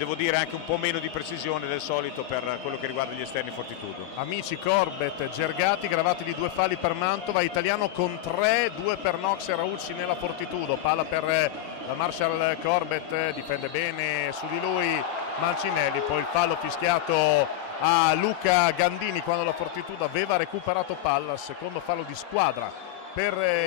devo dire anche un po' meno di precisione del solito per quello che riguarda gli esterni Fortitudo. Amici Corbett, Gergati, gravati di due falli per Mantova, italiano con tre, due per Nox e Raucci nella Fortitudo, palla per eh, la Marshall Corbett, difende bene su di lui Mancinelli, poi il fallo fischiato a Luca Gandini quando la Fortitudo aveva recuperato palla, secondo fallo di squadra per eh,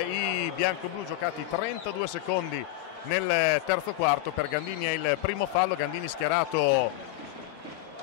i bianco-blu giocati 32 secondi nel terzo quarto per Gandini è il primo fallo. Gandini schierato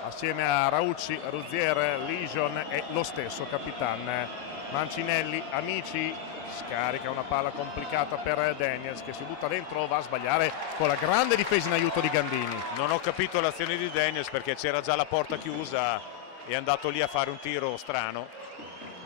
assieme a Raucci, Ruzier, Lijon e lo stesso Capitan Mancinelli, amici scarica una palla complicata per Daniels che si butta dentro, va a sbagliare con la grande difesa in aiuto di Gandini. Non ho capito l'azione di Daniels perché c'era già la porta chiusa è andato lì a fare un tiro strano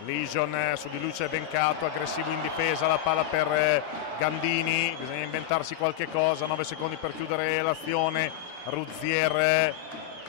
Legion eh, su di lui c'è Bencato, aggressivo in difesa, la palla per eh, Gandini, bisogna inventarsi qualche cosa, 9 secondi per chiudere l'azione, Ruzier eh,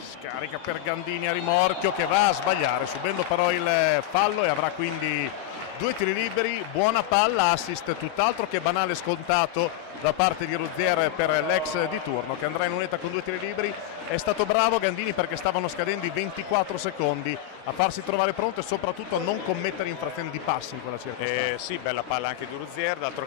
scarica per Gandini a rimorchio che va a sbagliare, subendo però il fallo e avrà quindi due tiri liberi, buona palla, assist tutt'altro che banale scontato da parte di Ruzier per l'ex di turno che andrà in lunetta con due tiri liberi. È stato bravo Gandini perché stavano scadendo i 24 secondi a farsi trovare pronto e soprattutto a non commettere infrazioni di passi in quella circostanza. Eh, sì, bella palla anche di Ruzier, d'altro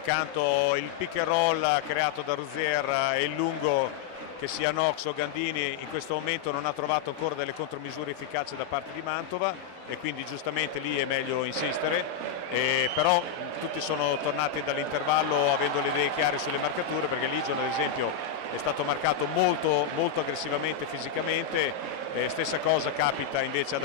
canto il pick and roll creato da Ruzier e il lungo che sia Nox o Gandini in questo momento non ha trovato ancora delle contromisure efficaci da parte di Mantova e quindi giustamente lì è meglio insistere. Eh, però tutti sono tornati dall'intervallo avendo le idee chiare sulle marcature perché Ligion ad esempio è stato marcato molto, molto aggressivamente fisicamente eh, stessa cosa capita invece ad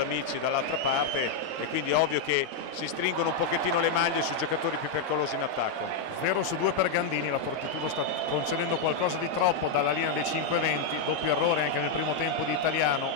Amici dall'altra parte e quindi è ovvio che si stringono un pochettino le maglie sui giocatori più pericolosi in attacco. 0 su 2 per Gandini la Fortitudo sta concedendo qualcosa di troppo dalla linea dei 5-20 doppio errore anche nel primo tempo di Italiano.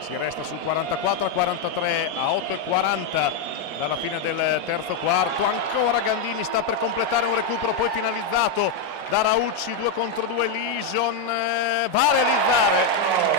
Si resta sul 44 a 43 a 8 e 40 dalla fine del terzo quarto. Ancora Gandini sta per completare un recupero poi finalizzato da Raucci 2 contro 2 Lision eh, va a realizzare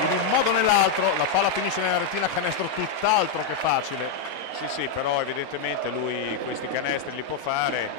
in un modo o nell'altro la palla finisce nella retina canestro tutt'altro che facile. Sì sì però evidentemente lui questi canestri li può fare.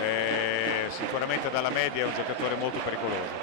Eh, sicuramente dalla media è un giocatore molto pericoloso.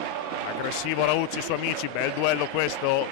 Aggressivo Raucci su amici bel duello questo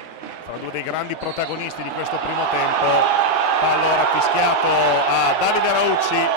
tra due dei grandi protagonisti di questo primo tempo. Fallo raffischiato a Davide Raucci.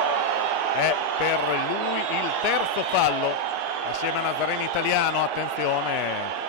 È per lui il terzo fallo assieme a Nazareni Italiano, attenzione,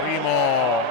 primo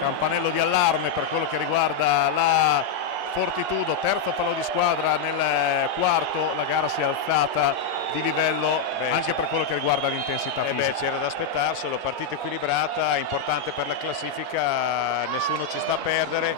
campanello di allarme per quello che riguarda la Fortitudo, terzo fallo di squadra nel quarto, la gara si è alzata di livello beh, anche per quello che riguarda l'intensità eh fisica. Beh, c'era da aspettarselo, partita equilibrata, importante per la classifica, nessuno ci sta a perdere,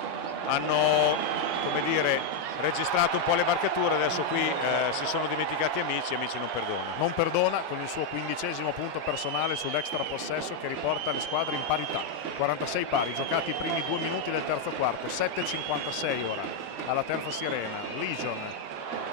hanno come dire, registrato un po' le marcature, adesso qui eh, si sono dimenticati amici amici non perdona. Non perdona con il suo quindicesimo punto personale sull'extra possesso che riporta le squadre in parità. 46 pari, giocati i primi due minuti del terzo quarto, 7.56 ora alla terza sirena. Legion,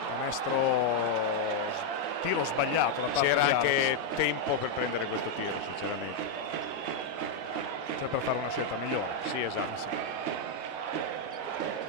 canestro tiro sbagliato. C'era anche tempo per prendere questo tiro, sinceramente. Cioè per fare una scelta migliore. Sì, esatto. Sì.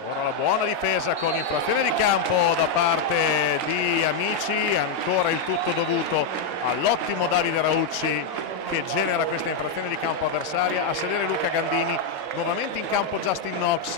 Ora la buona difesa con infrazione di campo da parte di Amici, ancora il tutto dovuto all'ottimo Davide Raucci che genera questa infrazione di campo avversaria, a sedere Luca Gandini, nuovamente in campo Justin Knox,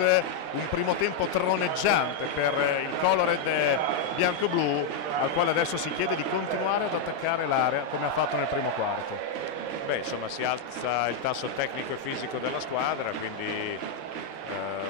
un primo tempo troneggiante per il colored bianco-blu al quale adesso si chiede di continuare ad attaccare l'area come ha fatto nel primo quarto. Beh, insomma si alza il tasso tecnico e fisico della squadra, quindi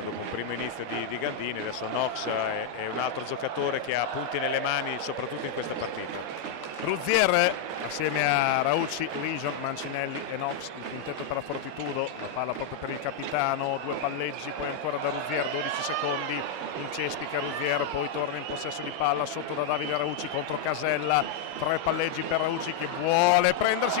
dopo un primo inizio di, di Gandini, adesso Knox è, è, un altro giocatore che ha punti nelle mani soprattutto in questa partita. Ruzier assieme a Raucci, Legion, Mancinelli e Knox, il quintetto per la Fortitudo, la palla proprio per il capitano, due palleggi, poi ancora da Ruzier, 12 secondi, incespica Ruzier, poi torna in possesso di palla sotto da Davide Raucci contro Casella, tre palleggi per Raucci che vuole prendersi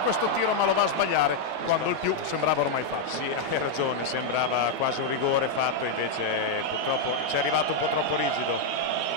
questo tiro ma lo va a sbagliare quando il più sembrava ormai fatto. Sì, hai ragione, sembrava quasi un rigore fatto, invece purtroppo ci è arrivato un po' troppo rigido.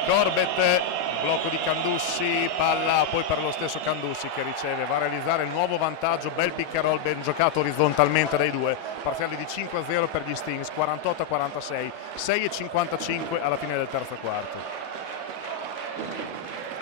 Corbett blocco di Candussi, palla poi per lo stesso Candussi che riceve, va a realizzare il nuovo vantaggio, bel roll ben giocato orizzontalmente dai due, parziale di 5-0 per gli Stings, 48-46, 6-55 alla fine del terzo quarto.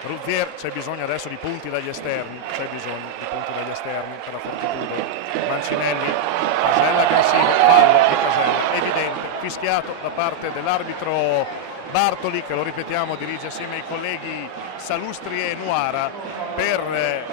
Ruzier c'è bisogno adesso di punti dagli esterni, c'è bisogno di punti dagli esterni per la fortitudo. Mancinelli, Casella aggressivo, fallo di Casella, evidente, fischiato da parte dell'arbitro Bartoli che lo ripetiamo dirige assieme ai colleghi Salustri e Nuara per eh,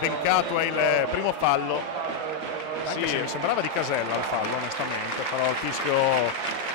Vencato è il primo fallo. Anche sì. se mi sembrava di Casella il fallo onestamente però il fischio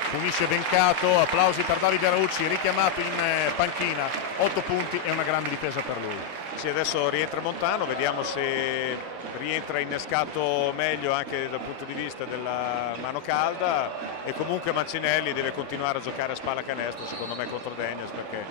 punisce Vencato. Applausi per Davide Raucci richiamato in eh, panchina. 8 punti e una grande difesa per lui sì, adesso rientra Montano, vediamo se rientra innescato meglio anche dal punto di vista della mano calda. E comunque Mancinelli deve continuare a giocare a spalla canestro secondo me contro Daniels perché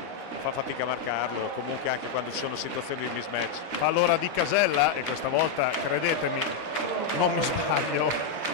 fa fatica a marcarlo comunque anche quando ci sono situazioni di mismatch. Fa l'ora di Casella e questa volta credetemi non mi sbaglio.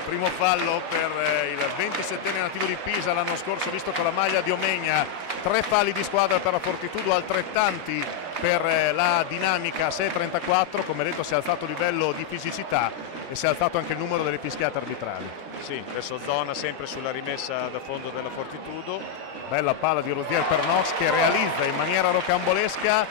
Primo fallo per eh, il 27 nativo di Pisa l'anno scorso visto con la maglia di Omegna. Tre falli di squadra per la Fortitudo altrettanti per eh, la dinamica. 6-34 come detto si è alzato il livello di fisicità e si è alzato anche il numero delle fischiate arbitrali. Sì, adesso zona sempre sulla rimessa da fondo della Fortitudo bella palla di Rosier per Knox che realizza in maniera rocambolesca.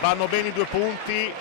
Vanno bene i due punti.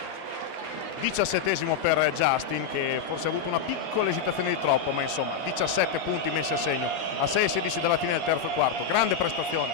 17 per Justin che forse ha avuto una piccola esitazione di troppo ma insomma 17 punti messi a segno. A 6-16 dalla fine del terzo quarto. Grande prestazione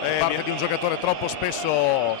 da eh, parte di un giocatore troppo spesso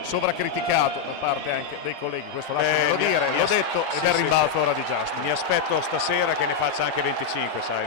sovracriticato da parte anche dei colleghi, questo lasciamelo eh, dire, l'ho detto ed sì, è il rimbalzo sì, ora di Justin. Mi aspetto stasera che ne faccia anche 25, sai.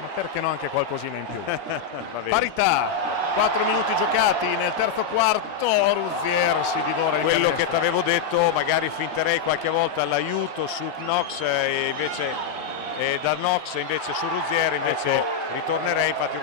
Ma perché no anche qualcosina in più? Parità, 4 minuti giocati nel terzo quarto, Ruzier si divora il Quello che ti avevo detto, magari finterei qualche volta l'aiuto su Knox e invece e da Knox invece su Ruzier invece ecco. ritornerei infatti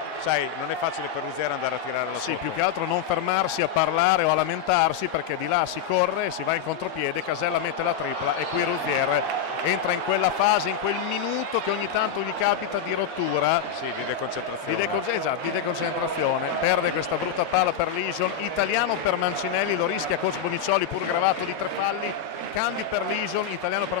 sai non è facile per Ruzier andare a tirare la sì, sotto. più che altro non fermarsi a parlare o a lamentarsi perché di là si corre, si va in contropiede, Casella mette la tripla e qui Ruzier entra in quella fase, in quel minuto che ogni tanto gli capita di rottura. Sì, di deconcentrazione. Di, deco- esatto, di deconcentrazione. Perde questa brutta palla per Legion. Italiano per Mancinelli, lo rischia coach Bonicioli pur gravato di tre falli. Cambio per Legion, italiano per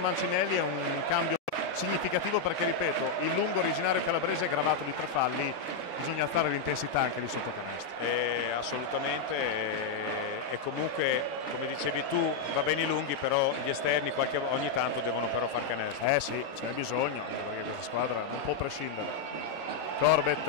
Mancinelli è un cambio significativo perché ripeto il lungo originario calabrese è gravato di tre falli bisogna alzare l'intensità anche lì sotto canestro. Eh, assolutamente e, e, comunque come dicevi tu va bene i lunghi però gli esterni qualche, ogni tanto devono però far canestro. Eh sì c'è bisogno perché questa squadra non può prescindere. Corbett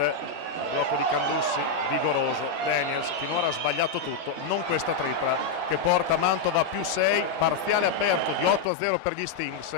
blocco di Candussi vigoroso. Daniels finora ha sbagliato tutto non questa tripla che porta Mantova più 6 parziale aperto di 8 a 0 per gli Stings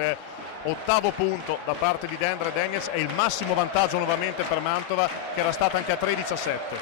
ottavo punto da parte di Dendre Daniels e il massimo vantaggio nuovamente per Mantova che era stata anche a 13 a 7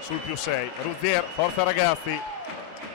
sul più 6 Ruzier, forza ragazzi.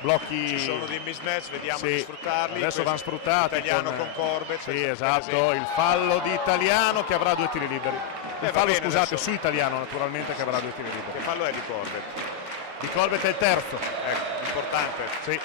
Blocchi. Ci sono dei mismatch vediamo sì, di sfruttarli. Adesso vanno sfruttati italiano con, con Corbett sì esatto. il fallo di italiano che avrà due tiri liberi. Il eh, fallo bene, scusate adesso... su italiano naturalmente che avrà due tiri liberi. Che fallo è di Corbett? di Corbett è il terzo. Ecco, importante. Sì.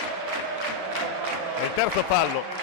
È il terzo fallo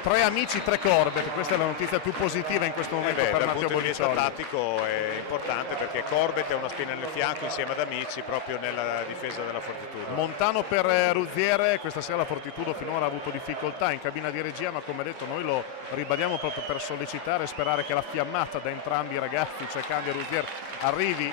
tre amici, tre Corbett, questa è la notizia più positiva in questo momento eh beh, per Matteo Bonicioli. Dal punto di vista tattico è importante perché Corbett è una spina nel fianco insieme ad amici proprio nella difesa della Fortitudo. Montano per eh, Ruziere, questa sera la Fortitudo finora ha avuto difficoltà in cabina di regia, ma come detto noi lo ribadiamo proprio per sollecitare e sperare che la fiammata da entrambi i ragazzi, cioè Candia e Ruziere, arrivi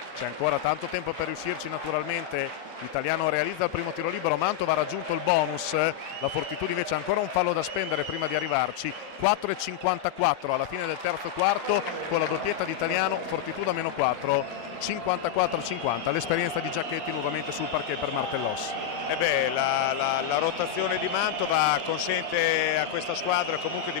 c'è ancora tanto tempo per riuscirci naturalmente l'italiano realizza il primo tiro libero Mantova ha raggiunto il bonus la Fortitudo invece ha ancora un fallo da spendere prima di arrivarci 4,54 alla fine del terzo quarto con la doppietta di italiano Fortitudo a meno 4 54-50 l'esperienza di Giacchetti nuovamente sul parquet per Martellossi eh beh, la, la, la, rotazione di Mantova consente a questa squadra comunque di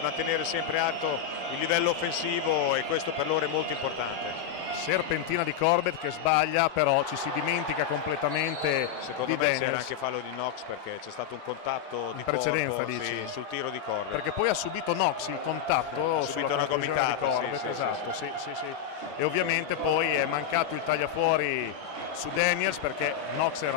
mantenere sempre alto il livello offensivo e questo per loro è molto importante serpentina di Corbett che sbaglia però ci si dimentica completamente secondo di me Daniels. c'era anche fallo di Knox perché c'è stato un contatto di in precedenza corpo, dici? Sì, sul tiro di Corbett perché poi ha subito Knox il contatto ha subito una gomitata di Corbett sì, esatto sì, sì, sì. e ovviamente poi è mancato il tagliafuori su Daniels perché Knox era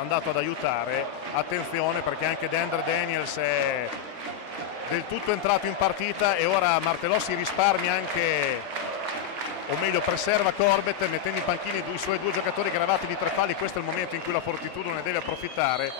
andato ad aiutare attenzione perché anche Dender Daniels è del tutto entrato in partita e ora Martellossi risparmia anche o meglio preserva Corbett mettendo in panchina i suoi due giocatori gravati di tre falli questo è il momento in cui la Fortitudo ne deve approfittare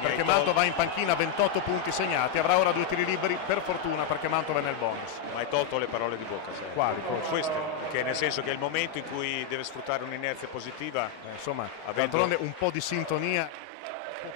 perché Manto va in panchina 28 punti segnati avrà ora due tiri liberi per fortuna perché Manto va nel bonus ma hai tolto le parole di bocca sai. quali? Coach? queste che nel senso che è il momento in cui deve sfruttare un'inerzia positiva eh, insomma avendo... d'altronde un po' di sintonia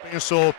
penso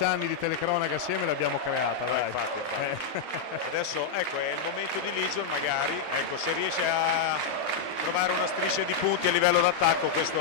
anni di telecronaca assieme l'abbiamo creata eh, infatti, infatti. Eh. adesso ecco è il momento di Legion magari. Ecco se riesce a trovare una striscia di punti a livello d'attacco questo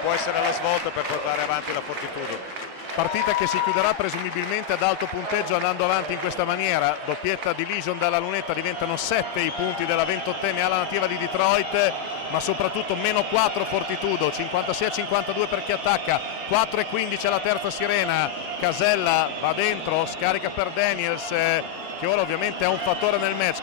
può essere la svolta per portare avanti la Fortitudo. Partita che si chiuderà presumibilmente ad alto punteggio andando avanti in questa maniera. Doppietta di Legion dalla lunetta diventano 7 i punti della 28enne alla nativa di Detroit ma soprattutto meno 4 Fortitudo 56-52 per chi attacca 4 15 alla terza sirena. Casella va dentro scarica per Daniels che ora ovviamente è un fattore nel match.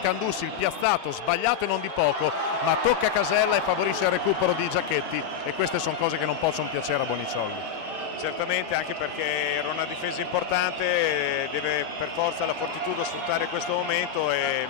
Candussi il piazzato sbagliato e non di poco ma tocca Casella e favorisce il recupero di Giacchetti e queste sono cose che non possono piacere a Boniciolli certamente anche perché era una difesa importante, deve per forza la Fortitudo sfruttare questo momento e,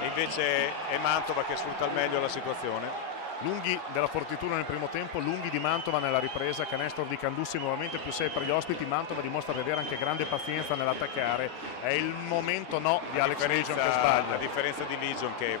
e invece è Mantova che sfrutta al meglio la situazione. Lunghi della Fortitudo nel primo tempo, lunghi di Mantova nella ripresa, canestro di Candussi nuovamente più 6 per gli ospiti, Mantova dimostra di avere anche grande pazienza nell'attaccare, è il momento no di Alex Legion che sbaglia. A differenza di Legion che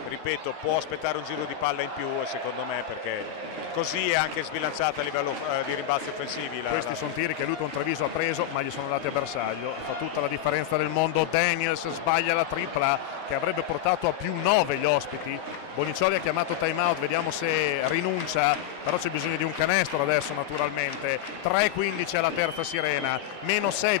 ripeto può aspettare un giro di palla in più secondo me perché così è anche sbilanciata a livello eh, di rimbalzi offensivi la, questi la... sono tiri che lui con Treviso ha preso ma gli sono andati a bersaglio. Fa tutta la differenza del mondo. Daniels sbaglia la tripla che avrebbe portato a più 9 gli ospiti Bonicioli ha chiamato time out vediamo se rinuncia però c'è bisogno di un canestro adesso naturalmente. 3-15 alla terza sirena meno 6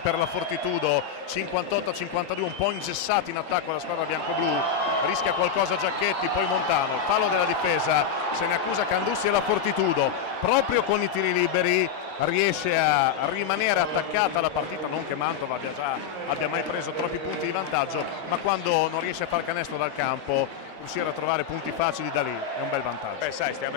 per la Fortitudo 58-52 un po' ingessati in attacco la squadra bianco-blu. Rischia qualcosa Giacchetti poi Montano fallo della difesa se ne accusa Candussi e la Fortitudo. Proprio con i tiri liberi riesce a rimanere attaccata alla partita non che Mantova abbia, già, abbia mai preso troppi punti di vantaggio ma quando non riesce a far canestro dal campo riuscire a trovare punti facili da lì è un bel vantaggio. Beh sai, stiamo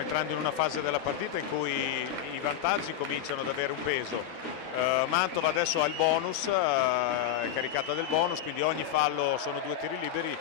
entrando in una fase della partita in cui i vantaggi cominciano ad avere un peso. Uh, Mantova adesso ha il bonus, uh, è caricata del bonus, quindi ogni fallo sono due tiri liberi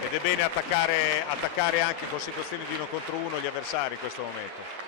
ed è bene attaccare, attaccare anche con situazioni di uno contro uno gli avversari in questo momento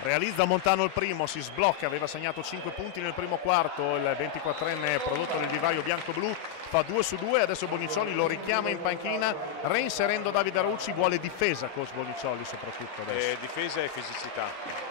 realizza Montano il primo, si sblocca, aveva segnato 5 punti nel primo quarto, il 24enne prodotto del vivaio bianco-blu fa 2 su 2, adesso Bonicioli lo richiama in panchina, reinserendo Davide Arucci, vuole difesa con Bonicioli soprattutto adesso. Eh, difesa e fisicità,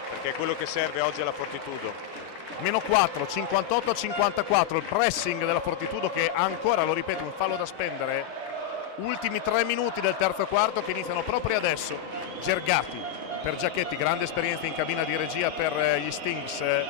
perché è quello che serve oggi alla Fortitudo. Meno 4, 58-54, il pressing della Fortitudo che ha ancora, lo ripeto, un fallo da spendere. Ultimi 3 minuti del terzo quarto che iniziano proprio adesso. Gergati per Giacchetti, grande esperienza in cabina di regia per eh, gli Stings eh,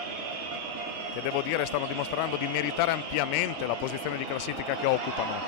che devo dire stanno dimostrando di meritare ampiamente la posizione di classifica che occupano.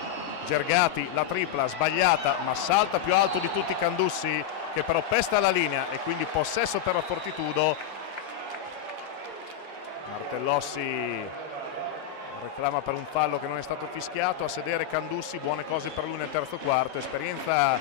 Gergati, la tripla sbagliata ma salta più alto di tutti Candussi che però pesta la linea e quindi possesso per la Fortitudo. Martellossi reclama per un fallo che non è stato fischiato, a sedere Candussi, buone cose per lui nel terzo quarto, esperienza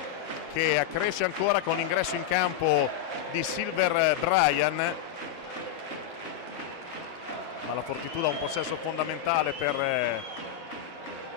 che accresce ancora con l'ingresso in campo di Silver Bryan. Ma la Fortitudo ha un possesso fondamentale per eh,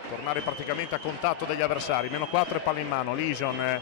tornare praticamente a contatto degli avversari. Meno 4 e palla in mano Legion eh,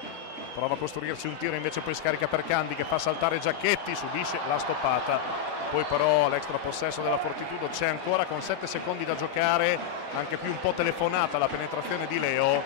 prova a costruirsi un tiro invece poi scarica per Candi che fa saltare Giacchetti subisce la stoppata poi però l'extra possesso della Fortitudo c'è ancora con 7 secondi da giocare, anche qui un po' telefonata la penetrazione di Leo,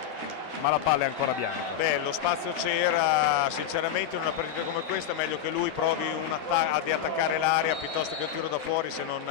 ma la palla è ancora bianca. Beh, lo spazio c'era, sinceramente in una partita come questa è meglio che lui provi atta- di attaccare l'area piuttosto che un tiro da fuori se non,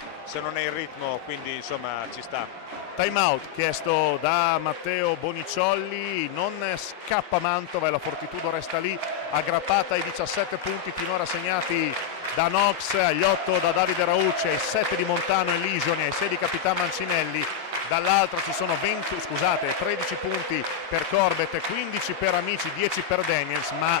se non è in ritmo, quindi insomma ci sta. Time out chiesto da Matteo Boniciolli, non scappa Mantova e la Fortitudo resta lì aggrappata ai 17 punti finora segnati da Nox, agli 8 da Davide Raucci, ai 7 di Montano e Lisioni, ai 6 di Capitan Mancinelli. Dall'altro ci sono 20, scusate, 13 punti per Corbett, 15 per Amici, 10 per Daniels, ma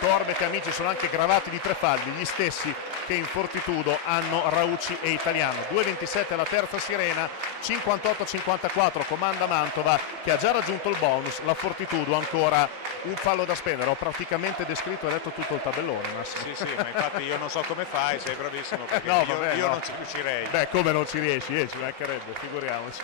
Corbett e Amici sono anche gravati di tre falli, gli stessi che in fortitudo hanno Raucci e Italiano. 2.27 alla terza sirena, 58-54 comanda Mantova che ha già raggiunto il bonus, la fortitudo ancora un fallo da spendere. Ho praticamente descritto e detto tutto il tabellone. Massimo. Sì, sì, ma infatti io non so come fai, sei bravissimo perché no, vabbè, io, io no. non ci riuscirei. Beh, come non ci riesci? Eh, ci mancherebbe, figuriamoci.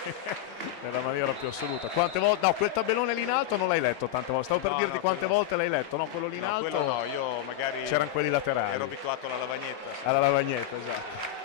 Nella maniera più assoluta. Quante volte? No, quel tabellone lì in alto non l'hai letto tante volte. Stavo per no, dirti quante quello... volte l'hai letto, no? Quello lì in alto. no, io magari. C'erano quelli laterali. Ero abituato alla lavagnetta alla lavagnetta, esatto.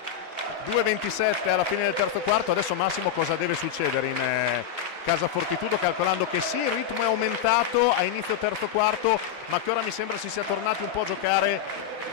2.27 alla fine del terzo quarto, adesso Massimo cosa deve succedere in eh, casa Fortitudo calcolando che sì il ritmo è aumentato a inizio terzo quarto ma che ora mi sembra si sia tornati un po' a giocare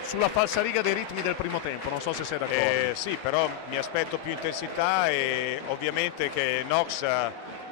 sulla falsariga dei ritmi del primo tempo, non so se sei d'accordo. Eh, sì, però mi aspetto più intensità e ovviamente che Nox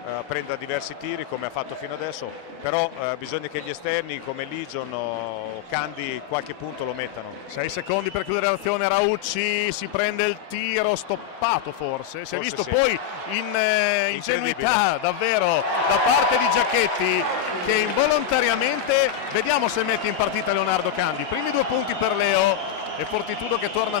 eh, prenda diversi tiri come ha fatto fino adesso, però eh, bisogna che gli esterni come Legion o Candy qualche punto lo mettano. 6 secondi per chiudere l'azione, Raucci si prende il tiro stoppato forse, si è visto sì. poi in eh, ingenuità davvero da parte di Giacchetti che involontariamente vediamo se mette in partita Leonardo Candy, primi due punti per Leo e Fortitudo che torna a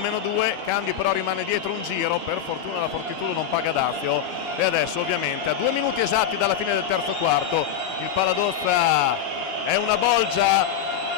meno 2, Candi però rimane dietro un giro, per fortuna la Fortitudo non paga Dazio. E adesso ovviamente a due minuti esatti dalla fine del terzo quarto il Paladozza è una bolgia,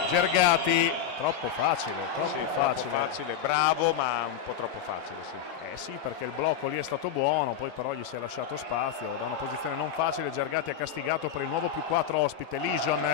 Gergati troppo facile, troppo sì, facile. Troppo facile, bravo ma un po' troppo facile sì. Eh sì perché il blocco lì è stato buono, poi però gli si è lasciato spazio, da una posizione non facile Gergati ha castigato per il nuovo più 4 ospite, Legion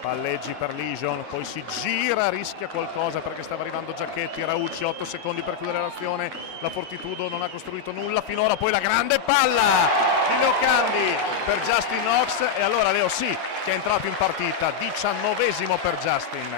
palleggi per Legion, poi si gira, rischia qualcosa perché stava arrivando Giacchetti, Raucci 8 secondi per chiudere l'azione, la Fortitudo non ha costruito nulla finora, poi la grande palla di Leo Candy per Justin Knox e allora Leo sì che è entrato in partita, diciannovesimo per Justin.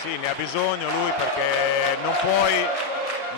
Sì, ne ha bisogno lui perché non puoi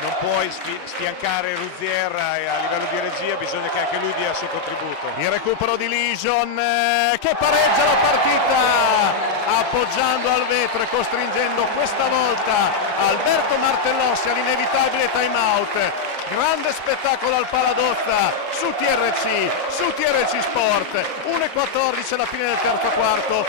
non puoi sfiancare Ruzier a livello di regia, bisogna che anche lui dia il suo contributo. Il recupero di Lijon eh, che pareggia la partita appoggiando al vetro e costringendo questa volta Alberto Martellossi all'inevitabile time out. Grande spettacolo al Paladozza su TRC, su TRC Sport. 1-14 alla fine del terzo quarto,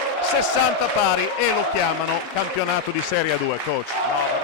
60 pari e lo chiamano campionato di Serie 2, coach. No,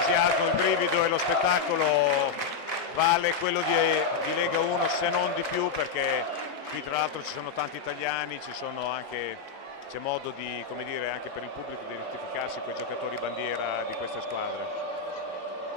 l'entusiasmo, il brivido e lo spettacolo vale quello di, di, Lega 1 se non di più perché qui tra l'altro ci sono tanti italiani, c'è modo di, dire, anche per il pubblico di identificarsi con i giocatori bandiera di queste squadre.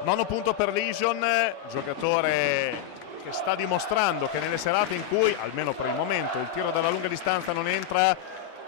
Nono punto per Legion, giocatore che sta dimostrando che nelle serate in cui, almeno per il momento, il tiro dalla lunga distanza non entra,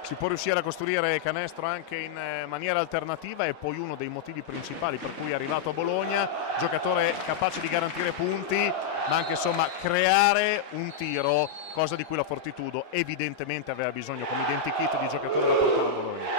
si può riuscire a costruire canestro anche in eh, maniera alternativa e poi uno dei motivi principali per cui è arrivato a Bologna, giocatore capace di garantire punti ma anche insomma creare un tiro, cosa di cui la Fortitudo evidentemente aveva bisogno come identikit di giocatore da portare a Bologna.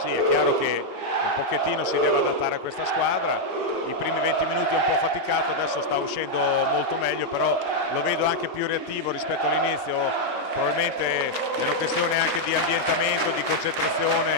Sì, è chiaro che un pochettino si deve adattare a questa squadra, i primi 20 minuti è un po' faticato, adesso sta uscendo molto meglio, però lo vedo anche più reattivo rispetto all'inizio probabilmente è una questione anche di ambientamento, di concentrazione,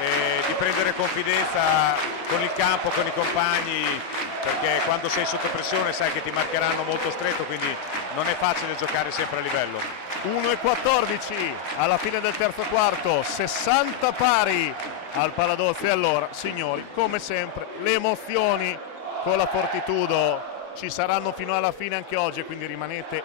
eh, di prendere confidenza con il campo, con i compagni, perché quando sei sotto pressione sai che ti marcheranno molto stretto, quindi non è facile giocare sempre a livello. 1 e 14 alla fine del terzo quarto, 60 pari al Paladozzi. E allora, signori, come sempre, le emozioni con la Fortitudo ci saranno fino alla fine anche oggi, quindi rimanete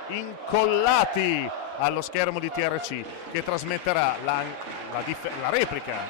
incollati allo schermo di TRC che trasmetterà la, la, la replica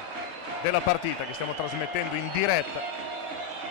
della partita che stiamo trasmettendo in diretta.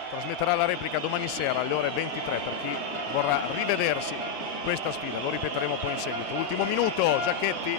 Trasmetterà la replica domani sera alle ore 23 per chi vorrà rivedersi questa sfida, lo ripeteremo poi in seguito. Ultimo minuto, Giacchetti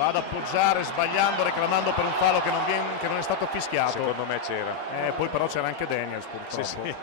va ad appoggiare sbagliando, reclamando per un fallo che non, viene, che non è stato fischiato. Secondo me c'era. Eh, poi però c'era anche Daniels purtroppo. Sì, sì,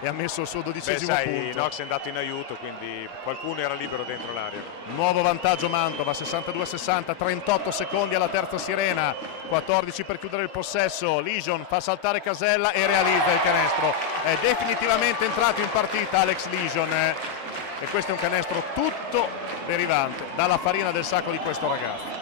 e ha messo il suo dodicesimo Beh, sai, punto. Knox è andato in aiuto, quindi qualcuno era libero dentro l'area. Nuovo vantaggio Mantova, 62-60, 38 secondi alla terza sirena, 14 per chiudere il possesso. Legion fa saltare Casella e realizza il canestro. È definitivamente entrato in partita Alex Legion. eh. E questo è un canestro tutto derivante dalla farina del sacco di questo ragazzo.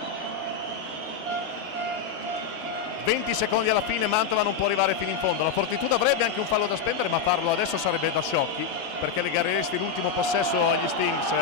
20 secondi alla fine, Mantova non può arrivare fino in fondo. La Fortitudo avrebbe anche un fallo da spendere, ma farlo adesso sarebbe da sciocchi, perché legaresti l'ultimo possesso agli Stings.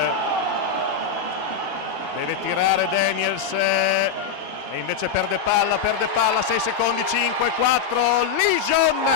Deve tirare Daniels e invece perde palla, perde palla, 6 secondi, 5, 4, Legion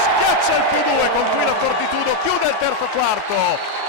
schiaccia il più 2 con cui la Fortitudo chiude il terzo quarto,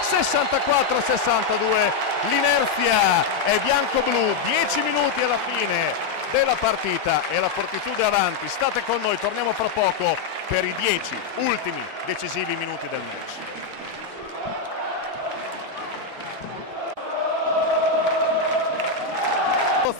64-62, l'inerzia è bianco-blu, 10 minuti alla fine della partita e la Fortitudo è avanti, state con noi, torniamo fra poco per i 10 ultimi decisivi minuti del match.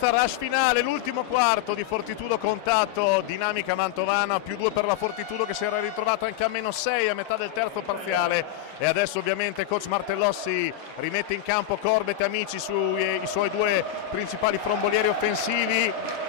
Rush finale, l'ultimo quarto di Fortitudo contatto, dinamica mantovana, più due per la Fortitudo che si era ritrovato anche a meno 6 a metà del terzo parziale e adesso ovviamente coach Martellossi rimette in campo Corbett e Amici sui i suoi due principali frombolieri offensivi.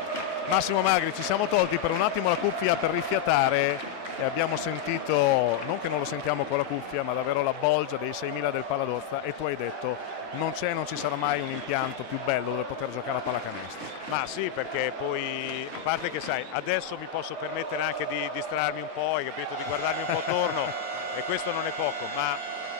Massimo Magri, ci siamo tolti per un attimo la cuffia per rifiatare e abbiamo sentito, non che non lo sentiamo con la cuffia, ma davvero la bolgia dei 6.000 del Paladozza e tu hai detto non c'è, non ci sarà mai un impianto più bello dove poter giocare a pallacanestro. Ma sì, perché poi, a parte che sai, adesso mi posso permettere anche di distrarmi un po', hai capito, di guardarmi un po' attorno e questo non è poco, ma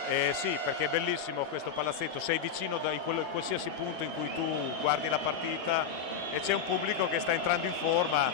eh, sì, perché è bellissimo questo palazzetto, sei vicino da quello- qualsiasi punto in cui tu guardi la partita e c'è un pubblico che sta entrando in forma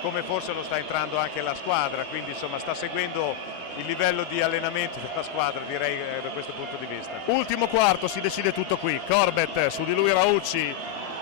come forse lo sta entrando anche la squadra, quindi insomma sta seguendo il livello di allenamento della squadra direi eh, da questo punto di vista. Ultimo quarto, si decide tutto qui. Corbett, su di lui Raucci.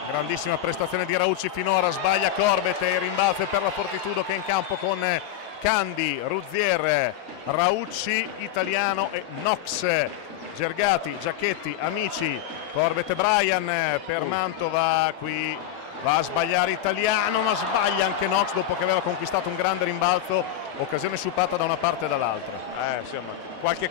Grandissima prestazione di Raucci finora, sbaglia Corbett e rimbalzo per la Fortitudo che è in campo con eh, Candi, Ruzier, Raucci, Italiano e Knox. Gergati, Giacchetti, Amici, Corbett e Brian eh, per Mantova qui va a sbagliare Italiano ma sbaglia anche Knox dopo che aveva conquistato un grande rimbalzo, occasione sciupata da una parte e dall'altra. Eh, insomma, qualche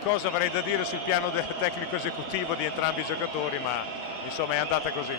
cosa avrei da dire sul piano del tecnico esecutivo di entrambi i giocatori, ma insomma è andata così.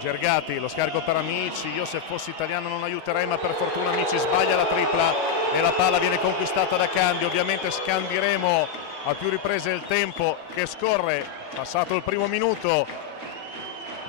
Gergati, lo scarico per Amici, io se fossi italiano non aiuterei ma per fortuna Amici sbaglia la tripla e la palla viene conquistata da Candi, ovviamente scandiremo a più riprese il tempo che scorre, passato il primo minuto,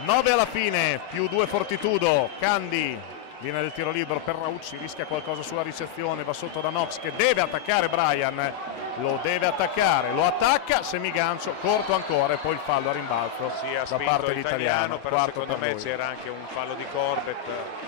9 alla fine, più 2 Fortitudo, Candi viene del tiro libero per Raucci, rischia qualcosa sulla ricezione, va sotto da Knox che deve attaccare Brian, lo deve attaccare, lo attacca, semigancio, corto ancora e poi il fallo a rimbalzo Sì, da parte di italiano, però secondo me lui. c'era anche un fallo di Corbett,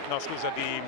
no scusa di,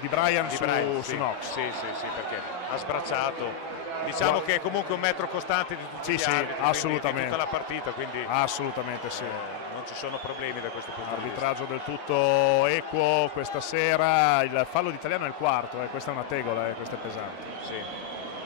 di Brian, di su, Brian, su sì, Knox. Sì, sì, sì, perché ha sbracciato. Diciamo che è comunque un metro costante di tutti Sì, gli sì, arbitri, assolutamente. tutta la partita, quindi Assolutamente sì. eh, non ci sono problemi da questo punto di vista. Arbitraggio del tutto equo questa sera, il fallo di italiano è il quarto, eh, questa è una tegola, eh, questa è pesante. Sì.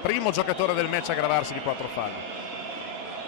Primo giocatore del match a gravarsi di quattro falli.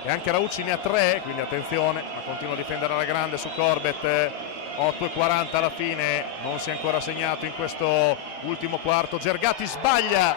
E anche Raucci ne ha tre, quindi attenzione, ma continua a difendere alla grande su Corbett. 8,40 alla fine, non si è ancora segnato in questo ultimo quarto. Gergati sbaglia,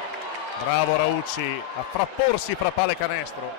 bravo Raucci a frapporsi fra pale e canestro.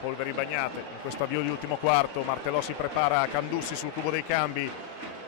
Polveri bagnate in questo avvio di ultimo quarto. Martellò si prepara Candussi sul tubo dei cambi.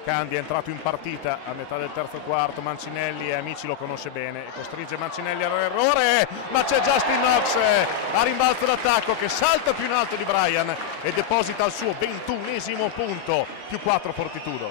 Candi è entrato in partita a metà del terzo quarto. Mancinelli e Amici lo conosce bene. E costringe Mancinelli all'errore. Ma c'è Justin Knox eh, a rimbalzo d'attacco che salta più in alto di Brian e deposita il suo ventunesimo punto. Più 4 Fortitudo.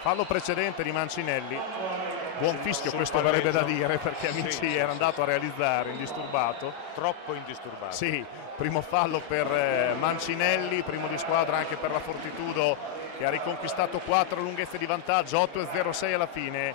Fallo precedente di Mancinelli. Buon fischio, questo verrebbe da dire perché Amici sì, era andato a realizzare indisturbato. Troppo indisturbato. Sì, primo fallo per eh, Mancinelli, primo di squadra anche per la Fortitudo che ha riconquistato 4 lunghezze di vantaggio, 8 e 0-6 alla fine.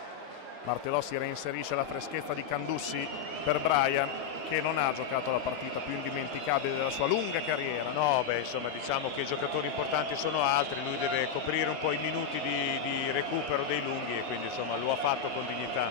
Martellossi reinserisce la freschezza di Candussi per Brian che non ha giocato la partita più indimenticabile della sua lunga carriera. No, beh, insomma, diciamo che i giocatori importanti sono altri, lui deve coprire un po' i minuti di, di recupero dei lunghi e quindi insomma lo ha fatto con dignità.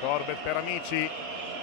Corbett per Amici,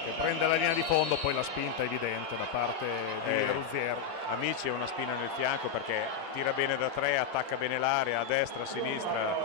che prende la linea di fondo, poi la spinta evidente da parte di eh, Ruzier. Amici è una spina nel fianco perché tira bene da tre, attacca bene l'area a destra, a sinistra,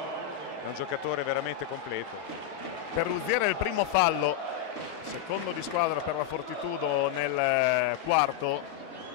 è un giocatore veramente completo. Per Ruzier è il primo fallo, secondo di squadra per la Fortitudo nel eh, quarto,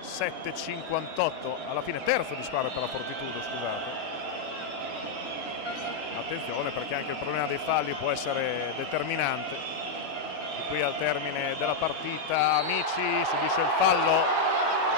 7-58, alla fine terzo di squadra per la Fortitudo, scusate. Attenzione perché anche il problema dei falli può essere determinante. E qui al termine della partita Amici subisce il fallo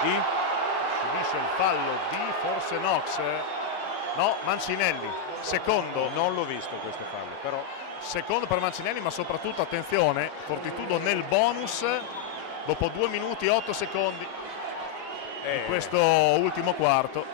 di subisce il fallo di forse Nox no Mancinelli secondo. Non l'ho visto questo fallo però secondo per Mancinelli ma soprattutto attenzione Fortitudo nel bonus dopo 2 minuti e 8 secondi eh. in questo ultimo quarto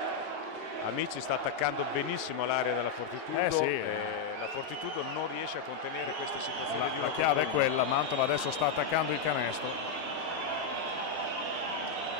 Amici sta attaccando benissimo l'area della Fortitudo eh sì. la Fortitudo non riesce a contenere queste situazioni la, la chiave è quella Mantova adesso sta attaccando il canestro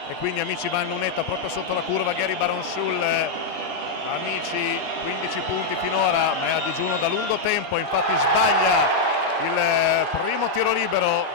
e quindi Amici va in lunetta proprio sotto la curva Gary Baronschul Amici 15 punti finora ma è a digiuno da lungo tempo infatti sbaglia il primo tiro libero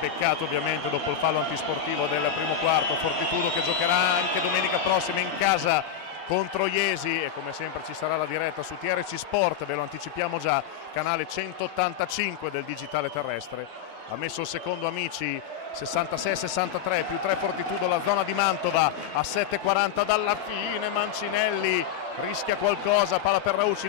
peccato ovviamente dopo il fallo antisportivo del primo quarto Fortitudo che giocherà anche domenica prossima in casa contro Iesi e come sempre ci sarà la diretta su TRC Sport, ve lo anticipiamo già, canale 185 del digitale terrestre. Ha messo il secondo Amici. 66-63 più 3 Fortitudo la zona di Mantova. A 7.40 dalla fine Mancinelli rischia qualcosa palla per Rauci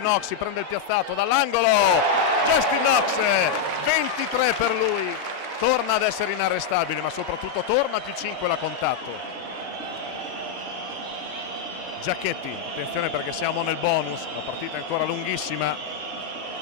Nox prende il piazzato dall'angolo. Justin Knox 23 per lui. Torna ad essere inarrestabile ma soprattutto torna più 5 la contatto. Giacchetti attenzione perché siamo nel bonus la partita è ancora lunghissima.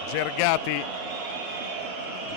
Gergati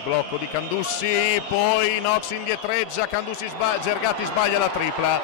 blocco di Candussi poi Nox indietreggia Candussi sbaglia, Gergati sbaglia la tripla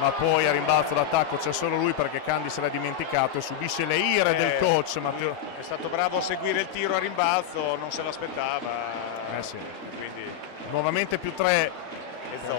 ma poi a rimbalzo d'attacco c'è solo lui perché Candy se l'ha dimenticato e subisce le ire eh, del coach Matteo. è stato bravo a seguire il tiro a rimbalzo non se l'aspettava eh sì. quindi nuovamente più 3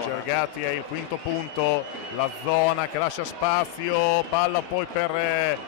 Gergati è il quinto punto la zona che lascia spazio palla poi per eh,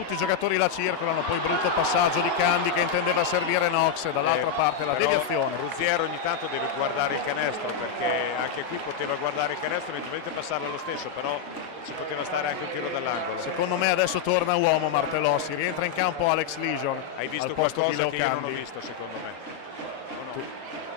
tutti i giocatori la circolano poi brutto passaggio di Candy che intendeva servire Nox e dall'altra eh, parte la deviazione. Ruziero ogni tanto deve guardare il canestro perché anche qui poteva guardare il canestro eventualmente passarlo lo stesso però ci poteva stare anche un tiro dall'angolo. Secondo me adesso torna uomo Martellossi rientra in campo Alex Legion hai visto al posto di Leo che non ho visto secondo me?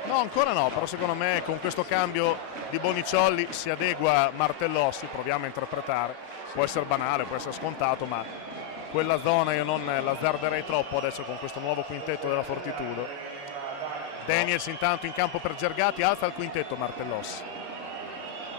No, ancora no, però secondo me con questo cambio di Boniciolli si adegua Martellossi, proviamo a interpretare. Può essere banale, può essere scontato, ma quella zona io non l'azzarderei troppo adesso con questo nuovo quintetto della Fortitudo. Daniels intanto in campo per Gergati, alza il quintetto Martellossi.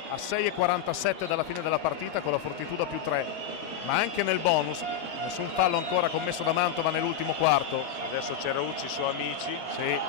A 6,47 dalla fine della partita con la Fortitudo più 3, ma anche nel bonus, nessun fallo ancora commesso da Mantova nell'ultimo quarto. Adesso c'è Raucci su Amici. Sì,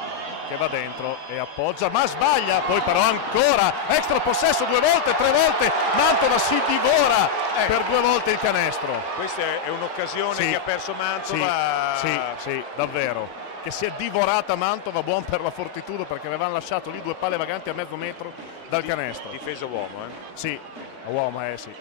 che va dentro e appoggia ma sbaglia poi però ancora extra possesso due volte tre volte Mantova si divora ecco. per due volte il canestro. Questa è un'occasione sì, che ha perso Mantova. Sì, sì, sì, davvero. Che si è divorata Mantova buon per la Fortitudo perché avevano lasciato lì due palle vaganti a mezzo metro dal canestro. difesa uomo eh? sì, uomo eh sì.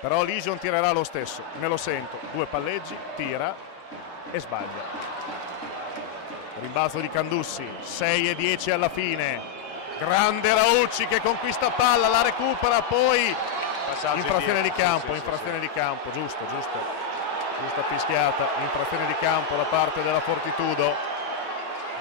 Però Lision tirerà lo stesso me lo sento. Due palleggi, tira e sbaglia rimbalzo di Candussi 6 e 10 alla fine. Grande Raucci che conquista palla la recupera poi Passaggio infrazione di campo sì, infrazione sì, di campo giusto giusto. Giusta fischiata infrazione di campo da parte della Fortitudo.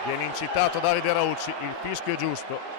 Viene incitato Davide Raucci il fischio è giusto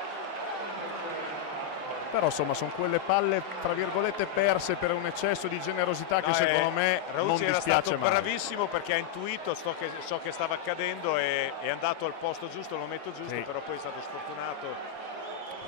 però insomma sono quelle palle tra virgolette perse per un eccesso di generosità che no, secondo eh, me Raucci non era stato mai. bravissimo perché ha intuito so che, so che stava accadendo e è andato al posto giusto al momento giusto sì. però poi è stato sfortunato.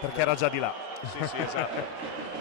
Perché era già di là. Sì sì esatto.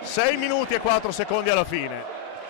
6 minuti e 4 secondi alla fine.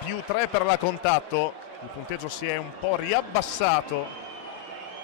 Più 3 per la contatto. Il punteggio si è un po' riabbassato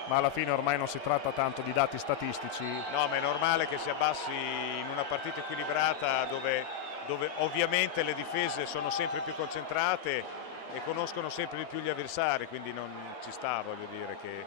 ma alla fine ormai non si tratta tanto di dati statistici. No, ma è normale che si abbassi in una partita equilibrata dove, dove ovviamente le difese sono sempre più concentrate e conoscono sempre di più gli avversari, quindi non ci sta, voglio dire, che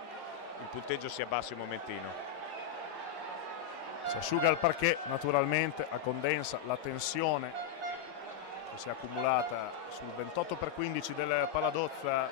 il punteggio si abbassi un momentino. Si asciuga il parquet naturalmente, a condensa la tensione che si è accumulata sul 28 per 15 del Paladozza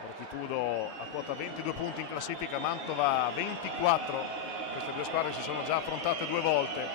Fortitudo a quota 22 punti in classifica, Mantova 24. Queste due squadre si sono già affrontate due volte.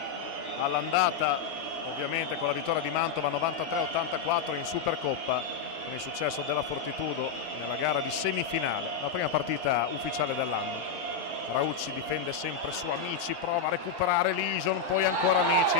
All'andata, ovviamente con la vittoria di Mantova 93-84 in Supercoppa, con il successo della Fortitudo nella gara di semifinale, la prima partita ufficiale dell'anno. Raucci difende sempre su Amici, prova a recuperare Lijon, poi ancora Amici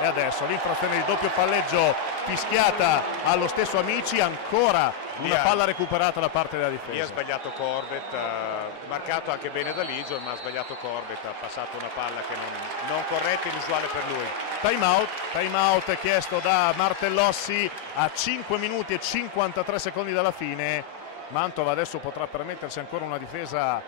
e adesso l'infrazione di doppio palleggio fischiata allo stesso Amici, ancora una palla recuperata da parte della difesa. Lì ha sbagliato Corbett, uh, marcato anche bene da Lijon, ma ha sbagliato Corbett, ha passato una palla che non, non corretta, inusuale per lui. Time out, time out chiesto da Martellossi a 5 minuti e 53 secondi dalla fine. Mantova adesso potrà permettersi ancora una difesa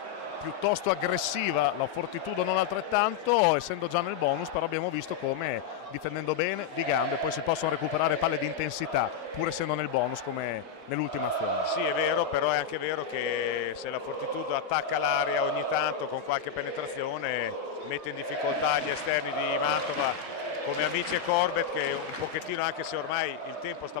piuttosto aggressiva, la Fortitudo non altrettanto, essendo già nel bonus, però abbiamo visto come difendendo bene di gambe poi si possono recuperare palle di intensità, pur essendo nel bonus come nell'ultima azione. Sì, è vero, però è anche vero che se la Fortitudo attacca l'area ogni tanto con qualche penetrazione, mette in difficoltà gli esterni di Mantova come Amici e Corbett che un pochettino, anche se ormai il tempo sta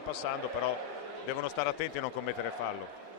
passando, però devono stare attenti a non commettere fallo.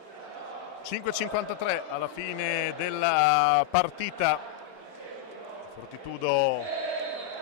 5.53 alla fine della partita. Fortitudo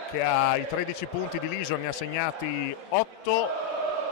che ha i 13 punti di Legion ne ha segnati 8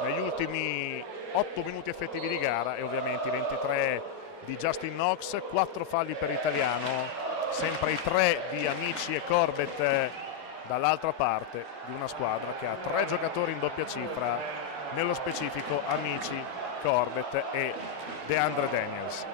negli ultimi 8 minuti effettivi di gara e ovviamente i 23 di Justin Knox 4 falli per Italiano sempre i 3 di Amici e Corbett eh, dall'altra parte di una squadra che ha 3 giocatori in doppia cifra nello specifico Amici, Corbett e DeAndre Daniels.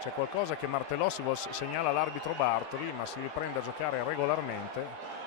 C'è qualcosa che Martellossi segnala all'arbitro Bartoli, ma si riprende a giocare regolarmente.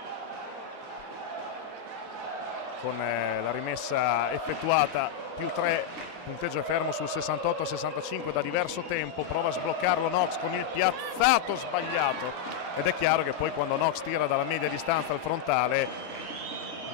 Con eh, la rimessa effettuata più 3, punteggio è fermo sul 68-65 da diverso tempo, prova a sbloccarlo Knox con il piazzato sbagliato ed è chiaro che poi quando Knox tira dalla media distanza al frontale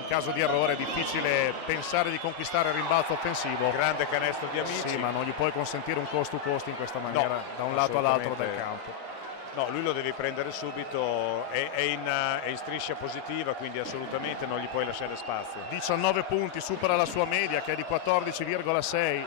caso di errore è difficile pensare di conquistare il rimbalzo offensivo. Grande canestro di amici. Sì, ma non gli puoi consentire un cost to cost in questa maniera no, da un lato all'altro del campo. No, lui lo devi prendere subito, è, è, in, è, in, striscia positiva, quindi assolutamente non gli puoi lasciare spazio. 19 punti, supera la sua media che è di 14,6,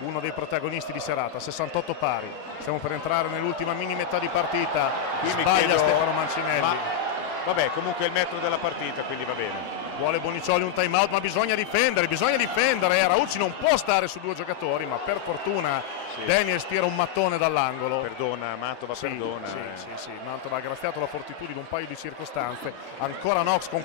uno dei protagonisti di serata, 68 pari. Stiamo per entrare nell'ultima mini metà di partita, Qui sbaglia chiedo, Stefano Mancinelli. Ma, vabbè, comunque è il metro della partita, quindi va bene. Vuole Bonicioli un time out, ma bisogna difendere, bisogna difendere. Raucci non può stare su due giocatori, ma per fortuna sì. Daniels tira un mattone dall'angolo. Perdona, Mantova sì, perdona. Sì, eh. sì, sì, Mantova ha graziato la fortitudine un paio di circostanze. Ancora Knox con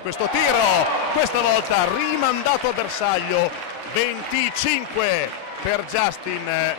questo tiro, questa volta rimandato a bersaglio. 25 per Justin,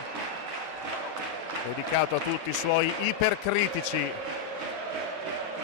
dedicato a tutti i suoi ipercritici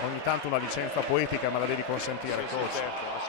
ogni tanto una licenza poetica me la devi consentire sì, sì,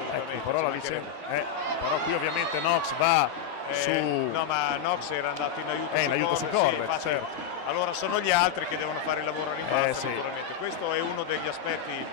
certo, ecco, però, licenza, eh, però qui ovviamente Knox va eh, su no ma Knox era andato in aiuto eh, su in aiuto Corbett, su Corbett sì, infatti, certo. allora sono gli altri che devono fare il lavoro a rimbalzo eh, naturalmente questo è uno degli aspetti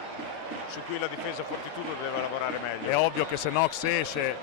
su cui la difesa Fortitudo deve lavorare meglio. È ovvio che se Knox esce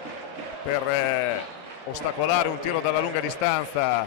per eh, ostacolare un tiro dalla lunga distanza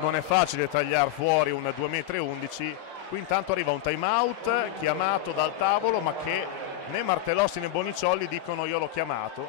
non è facile tagliare fuori un 2,11 m Qui intanto arriva un time out chiamato dal tavolo ma che né Martellossi né Boniciolli dicono io l'ho chiamato.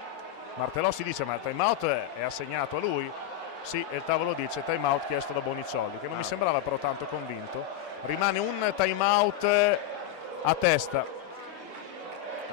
Martellossi dice ma il time out è assegnato a lui? Sì, e il tavolo dice time out chiesto da Boniciolli, che non mi ah. sembrava però tanto convinto. Rimane un time out a testa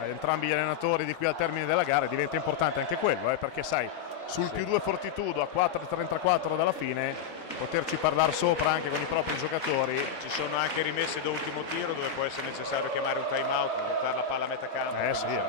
entrambi gli allenatori di qui al termine della gara, diventa importante anche quello, eh, perché sai, sul più 2 Fortitudo a 4.34 dalla fine poterci parlare sopra anche con i propri giocatori. Ci sono anche rimesse da ultimo tiro dove può essere necessario chiamare un time out portare la palla a metà campo eh, sì, eh.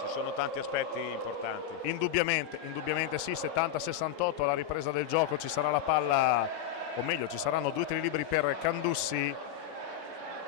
ci sono tanti aspetti importanti. Indubbiamente indubbiamente sì 70-68 alla ripresa del gioco ci sarà la palla o meglio ci saranno due tiri liberi per Candussi.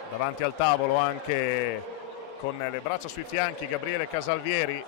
Davanti al tavolo anche con le braccia sui fianchi Gabriele Casalvieri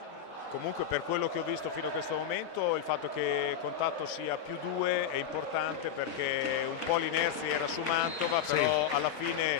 comunque per quello che ho visto fino a questo momento il fatto che contatto sia più due è importante perché un po' l'inerzia era su Mantova però sì. alla fine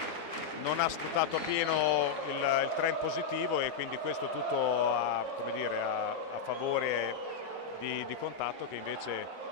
non ha sfruttato appieno il, il trend positivo e quindi questo tutto a, dire, a, a favore di, di, contatto che invece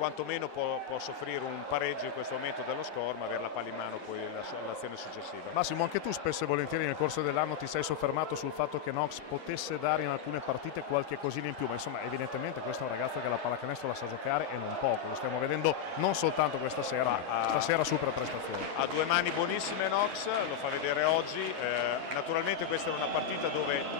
quantomeno può, può, soffrire un pareggio in questo momento dello score ma avere la palla in mano poi l'azione successiva. Massimo anche tu spesso e volentieri nel corso dell'anno ti sei soffermato sul fatto che Knox potesse dare in alcune partite qualche cosina in più ma insomma evidentemente questo è un ragazzo che la pallacanestro la sa giocare e non poco. Lo stiamo vedendo non soltanto questa sera ma stasera super prestazione ha due mani buonissime Knox lo fa vedere oggi. Eh, naturalmente questa è una partita dove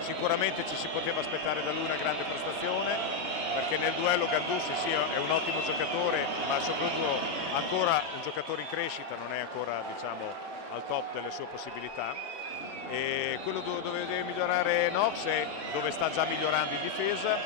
sicuramente ci si poteva aspettare da lui una grande prestazione perché nel duello Gandussi sì, è un ottimo giocatore ma soprattutto ancora un giocatore in crescita non è ancora diciamo, al top delle sue possibilità. E quello dove deve migliorare Knox è dove sta già migliorando in difesa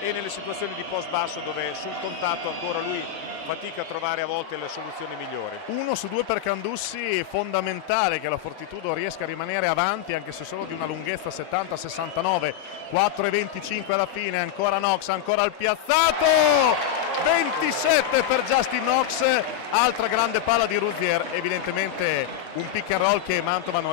e nelle situazioni di post basso dove sul contatto ancora lui fatica a trovare a volte le soluzioni migliori. Uno su due per Candussi, fondamentale che la Fortitudo riesca a rimanere avanti anche se solo di una lunghezza 70-69, 4,25 alla fine, ancora Knox, ancora il piazzato! 27 per Justin Knox, altra grande palla di Ruzier, evidentemente un pick and roll che Mantova non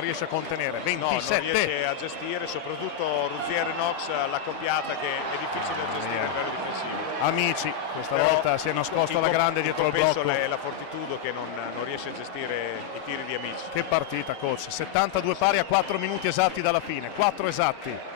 riesce a contenere. 27. No, non riesce a gestire, soprattutto Ruzier e Knox la coppiata che è difficile da gestire a livello difensivo. Amici, questa Però, volta si è nascosto alla grande dietro il blocco. è la Fortitudo che non, non riesce a gestire i tiri di Amici. Che partita coach, 72 pari a 4 minuti esatti dalla fine, 4 esatti.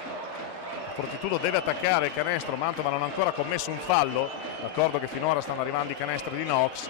Fortitudo deve attaccare il canestro, Mantova non ha ancora commesso un fallo, d'accordo che finora stanno arrivando i canestri di Knox.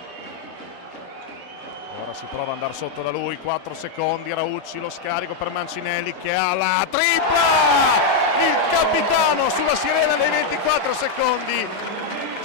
Ora si prova ad andare sotto da lui, 4 secondi, Raucci lo scarico per Mancinelli che ha la tripla! Il capitano sulla sirena dei 24 secondi.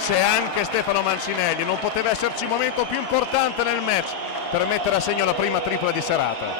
C'è anche Stefano Mancinelli, non poteva esserci un momento più importante nel match per mettere a segno la prima tripla di serata.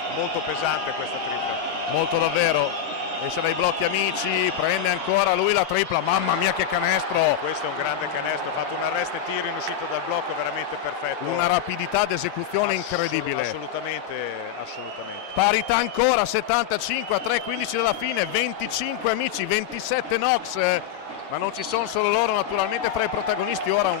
Molto pesante questa tripla. Molto davvero, esce dai blocchi amici, prende ancora lui la tripla, mamma mia che canestro! Questo è un grande canestro, ha fatto un arresto e tiro in uscita dal blocco veramente perfetto. Una rapidità d'esecuzione Assolut- incredibile. Assolutamente, assolutamente. Parità ancora, 75 a 3, 15 dalla fine, 25 amici, 27 Nox, ma non ci sono solo loro naturalmente fra i protagonisti, ora un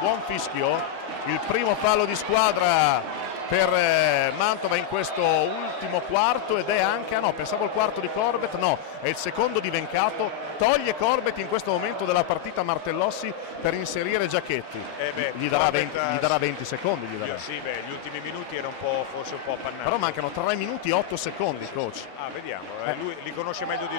buon fischio, il primo fallo di squadra per eh, Mantova in questo ultimo quarto ed è anche, ah no, pensavo il quarto di Corbett, no, è il secondo di Vencato, toglie Corbett in questo momento della partita Martellossi per inserire Giacchetti, eh beh, gli, darà 20, gli, darà 20, secondi. Gli darà. Sì, beh, gli ultimi minuti era un po', forse un po' appannato. Però mancano 3 minuti e 8 secondi, coach. Ah, vediamo, eh, eh. lui li conosce meglio di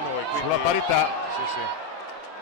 noi. Quindi... Sulla parità, sì, sì.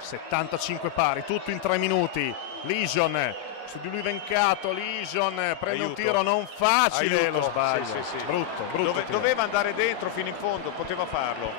75 pari, tutto in 3 minuti. Legion su di lui Vencato, Lision prende Aiuto. un tiro non facile, Aiuto. lo sbaglio. Sì, sì, sì. Brutto, brutto Dove, doveva andare dentro fino in fondo, poteva farlo.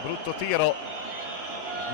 Brutto tiro.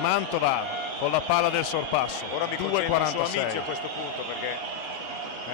Mantova con la palla del sorpasso. Ora mi 2,46 amici a questo punto perché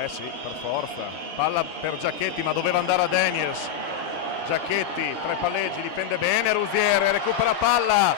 Eh sì, per forza. Palla per Giacchetti, ma doveva andare a Daniels. Giacchetti, tre palleggi, difende bene Rusiere, recupera palla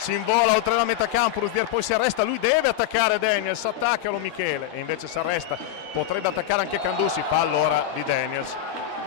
si invola oltre la metà campo, Ruzier poi si arresta, lui deve attaccare Daniels, attaccalo Michele e invece si arresta, potrebbe attaccare anche Candussi, fa allora di Daniels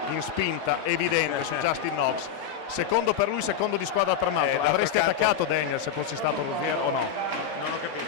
in spinta evidente su Justin Knox. Secondo per lui, secondo di squadra per Mantova. Eh, Avresti attaccato Daniels se fossi stato Ruzier o no?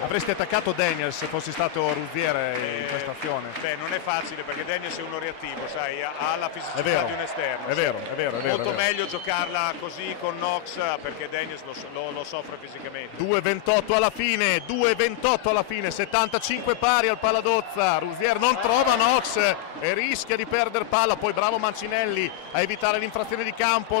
Avresti attaccato Daniels se fossi stato Ruzziere in eh, questa azione? Beh, non è facile perché Daniels è uno reattivo, sai, ha la fisicità vero, di un esterno. È vero, è vero, è vero. Molto è vero. meglio giocarla così con Knox perché Daniels lo, lo, lo soffre fisicamente. 2-28 alla fine, 2-28 alla fine, 75 pari al Paladozza. Ruzzier non trova Knox e rischia di perdere palla. Poi bravo Mancinelli a evitare l'infrazione di campo.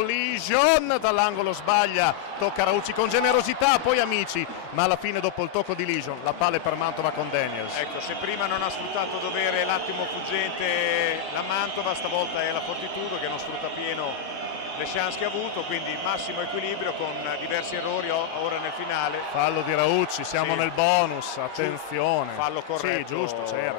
Ligion dall'angolo sbaglia, tocca Raucci con generosità, poi amici, ma alla fine dopo il tocco di Legion, la palla per Mantova con Daniels. Ecco, se prima non ha sfruttato dovere l'attimo fuggente la Mantova, stavolta è la Fortitudo che non sfrutta pieno le chance che ha avuto, quindi massimo equilibrio con diversi errori ora nel finale. Fallo di Raucci, siamo sì. nel bonus, attenzione. Fallo corretto. Sì, giusto, c'era.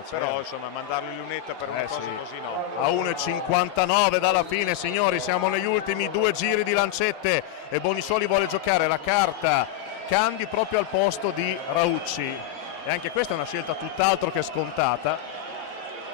Però insomma mandarlo in lunetta per una eh, cosa sì. così no. A 1,59 dalla fine, signori, siamo negli ultimi due giri di lancette e Bonisoli vuole giocare la carta Candi proprio al posto di Raucci e anche questa è una scelta tutt'altro che scontata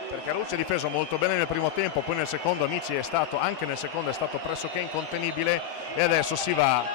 perché Raucci ha difeso molto bene nel primo tempo poi nel secondo Amici è stato anche nel secondo è stato pressoché incontenibile e adesso si va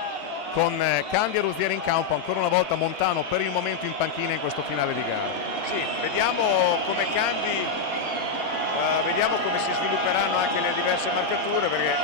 con eh, Candi e Rusieri in campo ancora una volta Montano per il momento in panchina in questo finale di gara. Sì, vediamo come Candi uh, vediamo come si svilupperanno anche le diverse marcature perché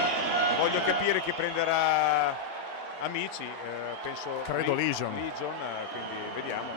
voglio capire chi prenderà amici, eh, penso credo Legion, Legion eh, quindi vediamo.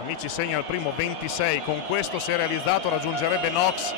Amici segna il primo 26, con questo se realizzato raggiungerebbe Knox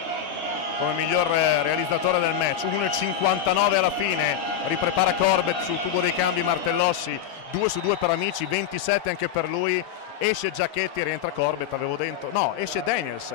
come miglior eh, realizzatore del match. 1,59 alla fine. Riprepara Corbett sul tubo dei cambi Martellossi. 2 su 2 per Amici 27 anche per lui. Esce Giacchetti rientra Corbett avevo dentro no esce Daniels.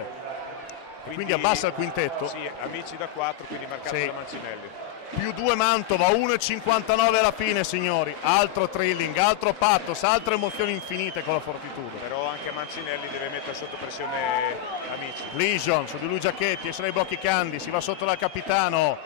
Quindi, quindi abbassa il quintetto. sì, Amici da 4 quindi marcato sì. da Mancinelli più 2 Mantova 1,59 alla fine signori. Altro thrilling, altro pathos altre emozioni infinite con la Fortitudo però anche Mancinelli deve mettere sotto pressione Amici. Legion su di lui Giacchetti esce dai blocchi Candi si va sotto dal capitano.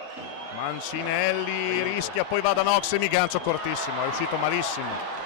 Mancinelli rischia poi va da Nox e mi gancio cortissimo è uscito malissimo.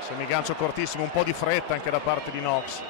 Se mi gancio cortissimo un po' di fretta anche da parte di Nox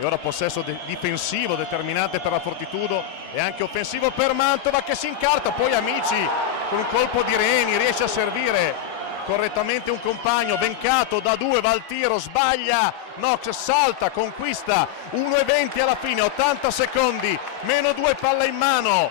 e ora possesso de- difensivo determinante per la Fortitudo e anche offensivo per Mantova che si incarta. Poi Amici con un colpo di Reni riesce a servire correttamente un compagno Vencato da due va al tiro sbaglia Nox salta conquista 1,20 alla fine 80 secondi meno due palla in mano.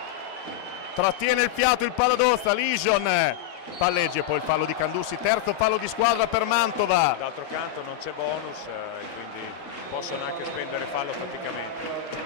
Trattiene il fiato il paladozza Lision palleggi e poi il fallo di Candussi terzo fallo di squadra per Mantova. D'altro canto non c'è bonus eh, quindi possono anche spendere fallo praticamente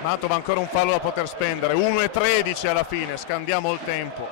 Mantova ancora un fallo da poter spendere 1,13 alla fine scandiamo il tempo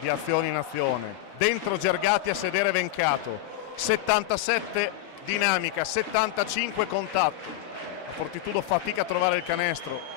di azione in azione. Dentro Gergati a sedere Vencato 77 dinamica 75 contatto la Fortitudo fatica a trovare il canestro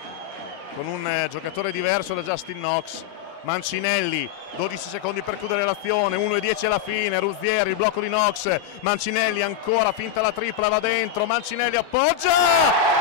con un eh, giocatore diverso da Justin Knox. Mancinelli 12 secondi per chiudere l'azione 1 e 10 alla fine Ruzzieri il blocco di Knox. Mancinelli ancora finta la tripla va dentro Mancinelli appoggia!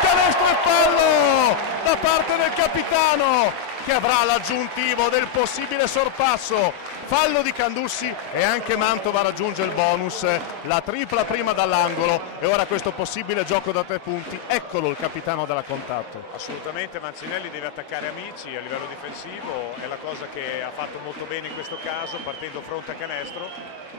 Canestro e fallo da parte del capitano che avrà l'aggiuntivo del possibile sorpasso. Fallo di Candussi e anche Mantova raggiunge il bonus, la tripla prima dall'angolo e ora questo possibile gioco da tre punti, eccolo il capitano della contatto. Assolutamente Mancinelli deve attaccare Amici a livello difensivo, è la cosa che ha fatto molto bene in questo caso partendo fronte a canestro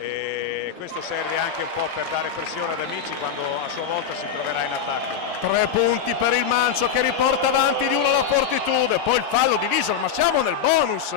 e questo serve anche un po' per dare pressione ad Amici quando a sua volta si troverà in attacco. Tre punti per il Mancio che riporta avanti di uno la Fortitude, poi il fallo di Visor, ma siamo nel bonus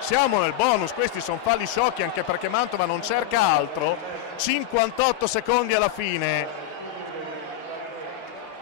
siamo nel bonus, questi sono falli sciocchi anche perché Mantova non cerca altro, 58 secondi alla fine.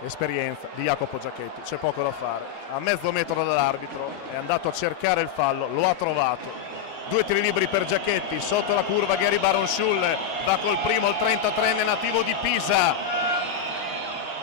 Esperienza di Jacopo Giacchetti, c'è poco da fare. A mezzo metro dall'arbitro è andato a cercare il fallo, lo ha trovato. Due tiri liberi per Giacchetti, sotto la curva Gary Baron Schul, va col primo il 33enne nativo di Pisa.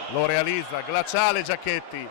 Lo realizza, glaciale Giacchetti.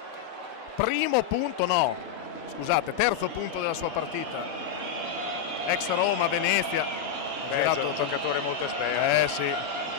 Primo punto no, scusate, terzo punto della sua partita ex Roma, Venezia. Beh, girato... un giocatore molto esperto. Eh sì,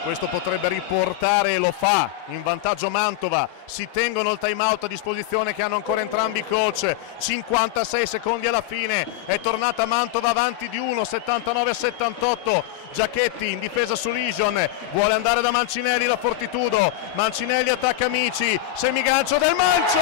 questo potrebbe riportare e lo fa in vantaggio Mantova. Si tengono il time out a disposizione che hanno ancora entrambi i coach. 56 secondi alla fine. È tornata Mantova avanti di 1, 79 78. Giacchetti in difesa su Lision, vuole andare da Mancinelli la Fortitudo, Mancinelli attacca Amici, semigancio del Mancio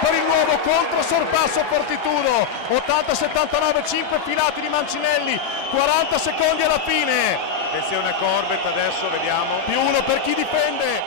per il nuovo contro sorpasso Fortitudo, 80-79, 5 filati di Mancinelli, 40 secondi alla fine. Attenzione a Corbett adesso, vediamo. Più uno per chi difende,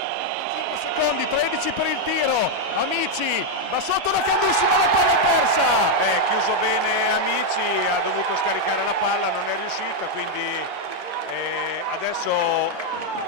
5 secondi, 13 per il tiro, Amici, va sotto da Candussi ma la palla persa. Eh, chiuso bene Amici, ha dovuto scaricare la palla, non è riuscita, quindi e adesso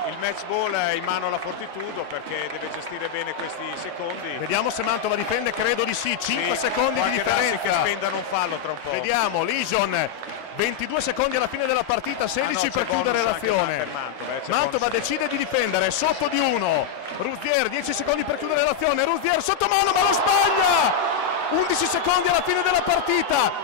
il match ball è in mano alla Fortitudo perché deve gestire bene questi secondi. Vediamo se Mantova difende, credo di sì, 5 sì, secondi di differenza. che spendano un fallo tra un po'. Vediamo, Lision 22 secondi alla fine della partita, 16 ah no, per chiudere l'azione. Mantova, eh, Mantova decide di difendere, sotto di uno. Ruzier, 10 secondi per chiudere l'azione. Ruzier sotto mano, ma lo sbaglia! 11 secondi alla fine della partita.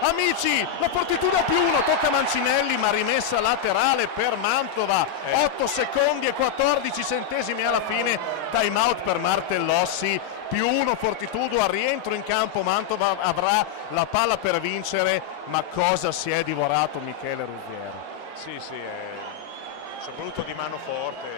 Amici la fortitudo più 1 tocca Mancinelli ma rimessa laterale per Mantova. 8 secondi e 14 centesimi alla fine. Time out per Martellossi. Più 1 Fortitudo al rientro in campo. Mantova avrà la palla per vincere ma cosa si è divorato Michele Ruggiero sì sì eh, soprattutto di mano forte.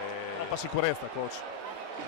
Eh... troppa sicurezza coach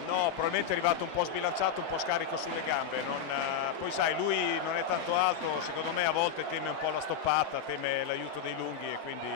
No, probabilmente è arrivato un po' sbilanciato, un po' scarico sulle gambe. Non, uh, poi sai, lui non è tanto alto, secondo me a volte teme un po' la stoppata, teme l'aiuto dei lunghi e quindi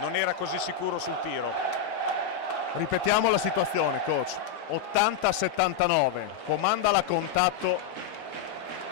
non era così sicuro sul tiro. Ripetiamo la situazione, coach. 80-79, comanda la contatto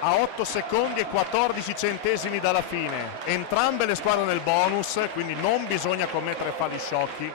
a 8 secondi e 14 centesimi dalla fine. Entrambe le squadre nel bonus, quindi non bisogna commettere falli sciocchi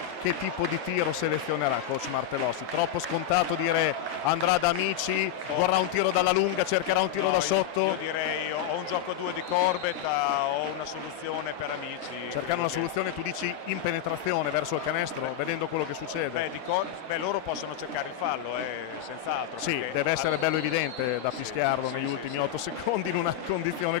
che tipo di tiro selezionerà coach Martellossi? Troppo scontato dire andrà da Amici, vorrà un tiro dalla lunga, cercherà un tiro No, da io- sotto? Io, direi o un gioco a due di Corbett ah, o una soluzione per amici. Cercare una soluzione, tu dici in penetrazione verso il canestro, vedendo quello che succede. Beh, di Cor- beh, loro possono cercare il fallo, eh, senz'altro. Sì, deve essere bello evidente da fischiarlo sì, negli sì, ultimi sì. 8 secondi in una condizione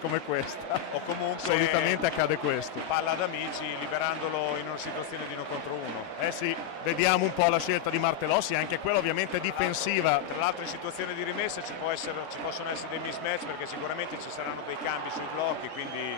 come questa. O comunque Solitamente accade questo. palla ad amici liberandolo in una situazione di uno contro uno. Eh sì, vediamo un po' la scelta di Martellossi, anche quella ovviamente difensiva. Tra l'altro in situazione di rimessa ci, può essere- ci possono essere dei mismatch perché sicuramente ci saranno dei cambi sui blocchi, quindi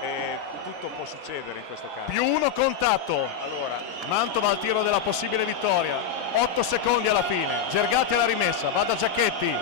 eh, tutto può succedere in questo caso. Più uno contatto, Allora, Mantova al tiro della possibile vittoria. 8 secondi alla fine. Gergatti alla rimessa. Va da Giacchetti.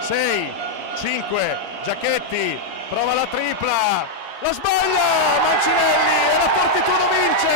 6, 5. Giacchetti. Prova la tripla. La sbaglia! Mancinelli e la Fortitudo vince!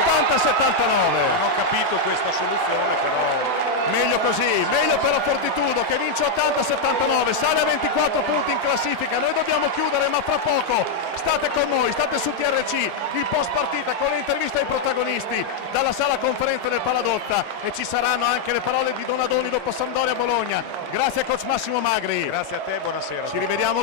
80-79. non ho capito questa soluzione, però Meglio così, meglio per la Fortitudo che vince 80-79, sale a 24 punti in classifica. Noi dobbiamo chiudere, ma fra poco state con noi, state su TRC, il post partita con le interviste ai protagonisti dalla sala conferenza del Paladotta e ci saranno anche le parole di Donadoni dopo Sandoria Bologna. Grazie a coach Massimo Magri. grazie a te, buonasera. Ci rivediamo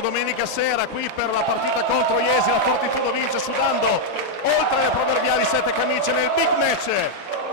domenica sera qui per la partita contro Iesi. La Fortitudo vince sudando oltre le proverbiali sette camicie nel big match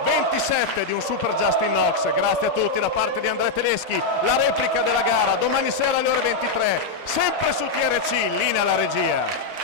27 di un Super Justin Knox. Grazie a tutti da parte di Andrea Tedeschi. La replica della gara domani sera alle ore 23, sempre su TRC, linea alla regia.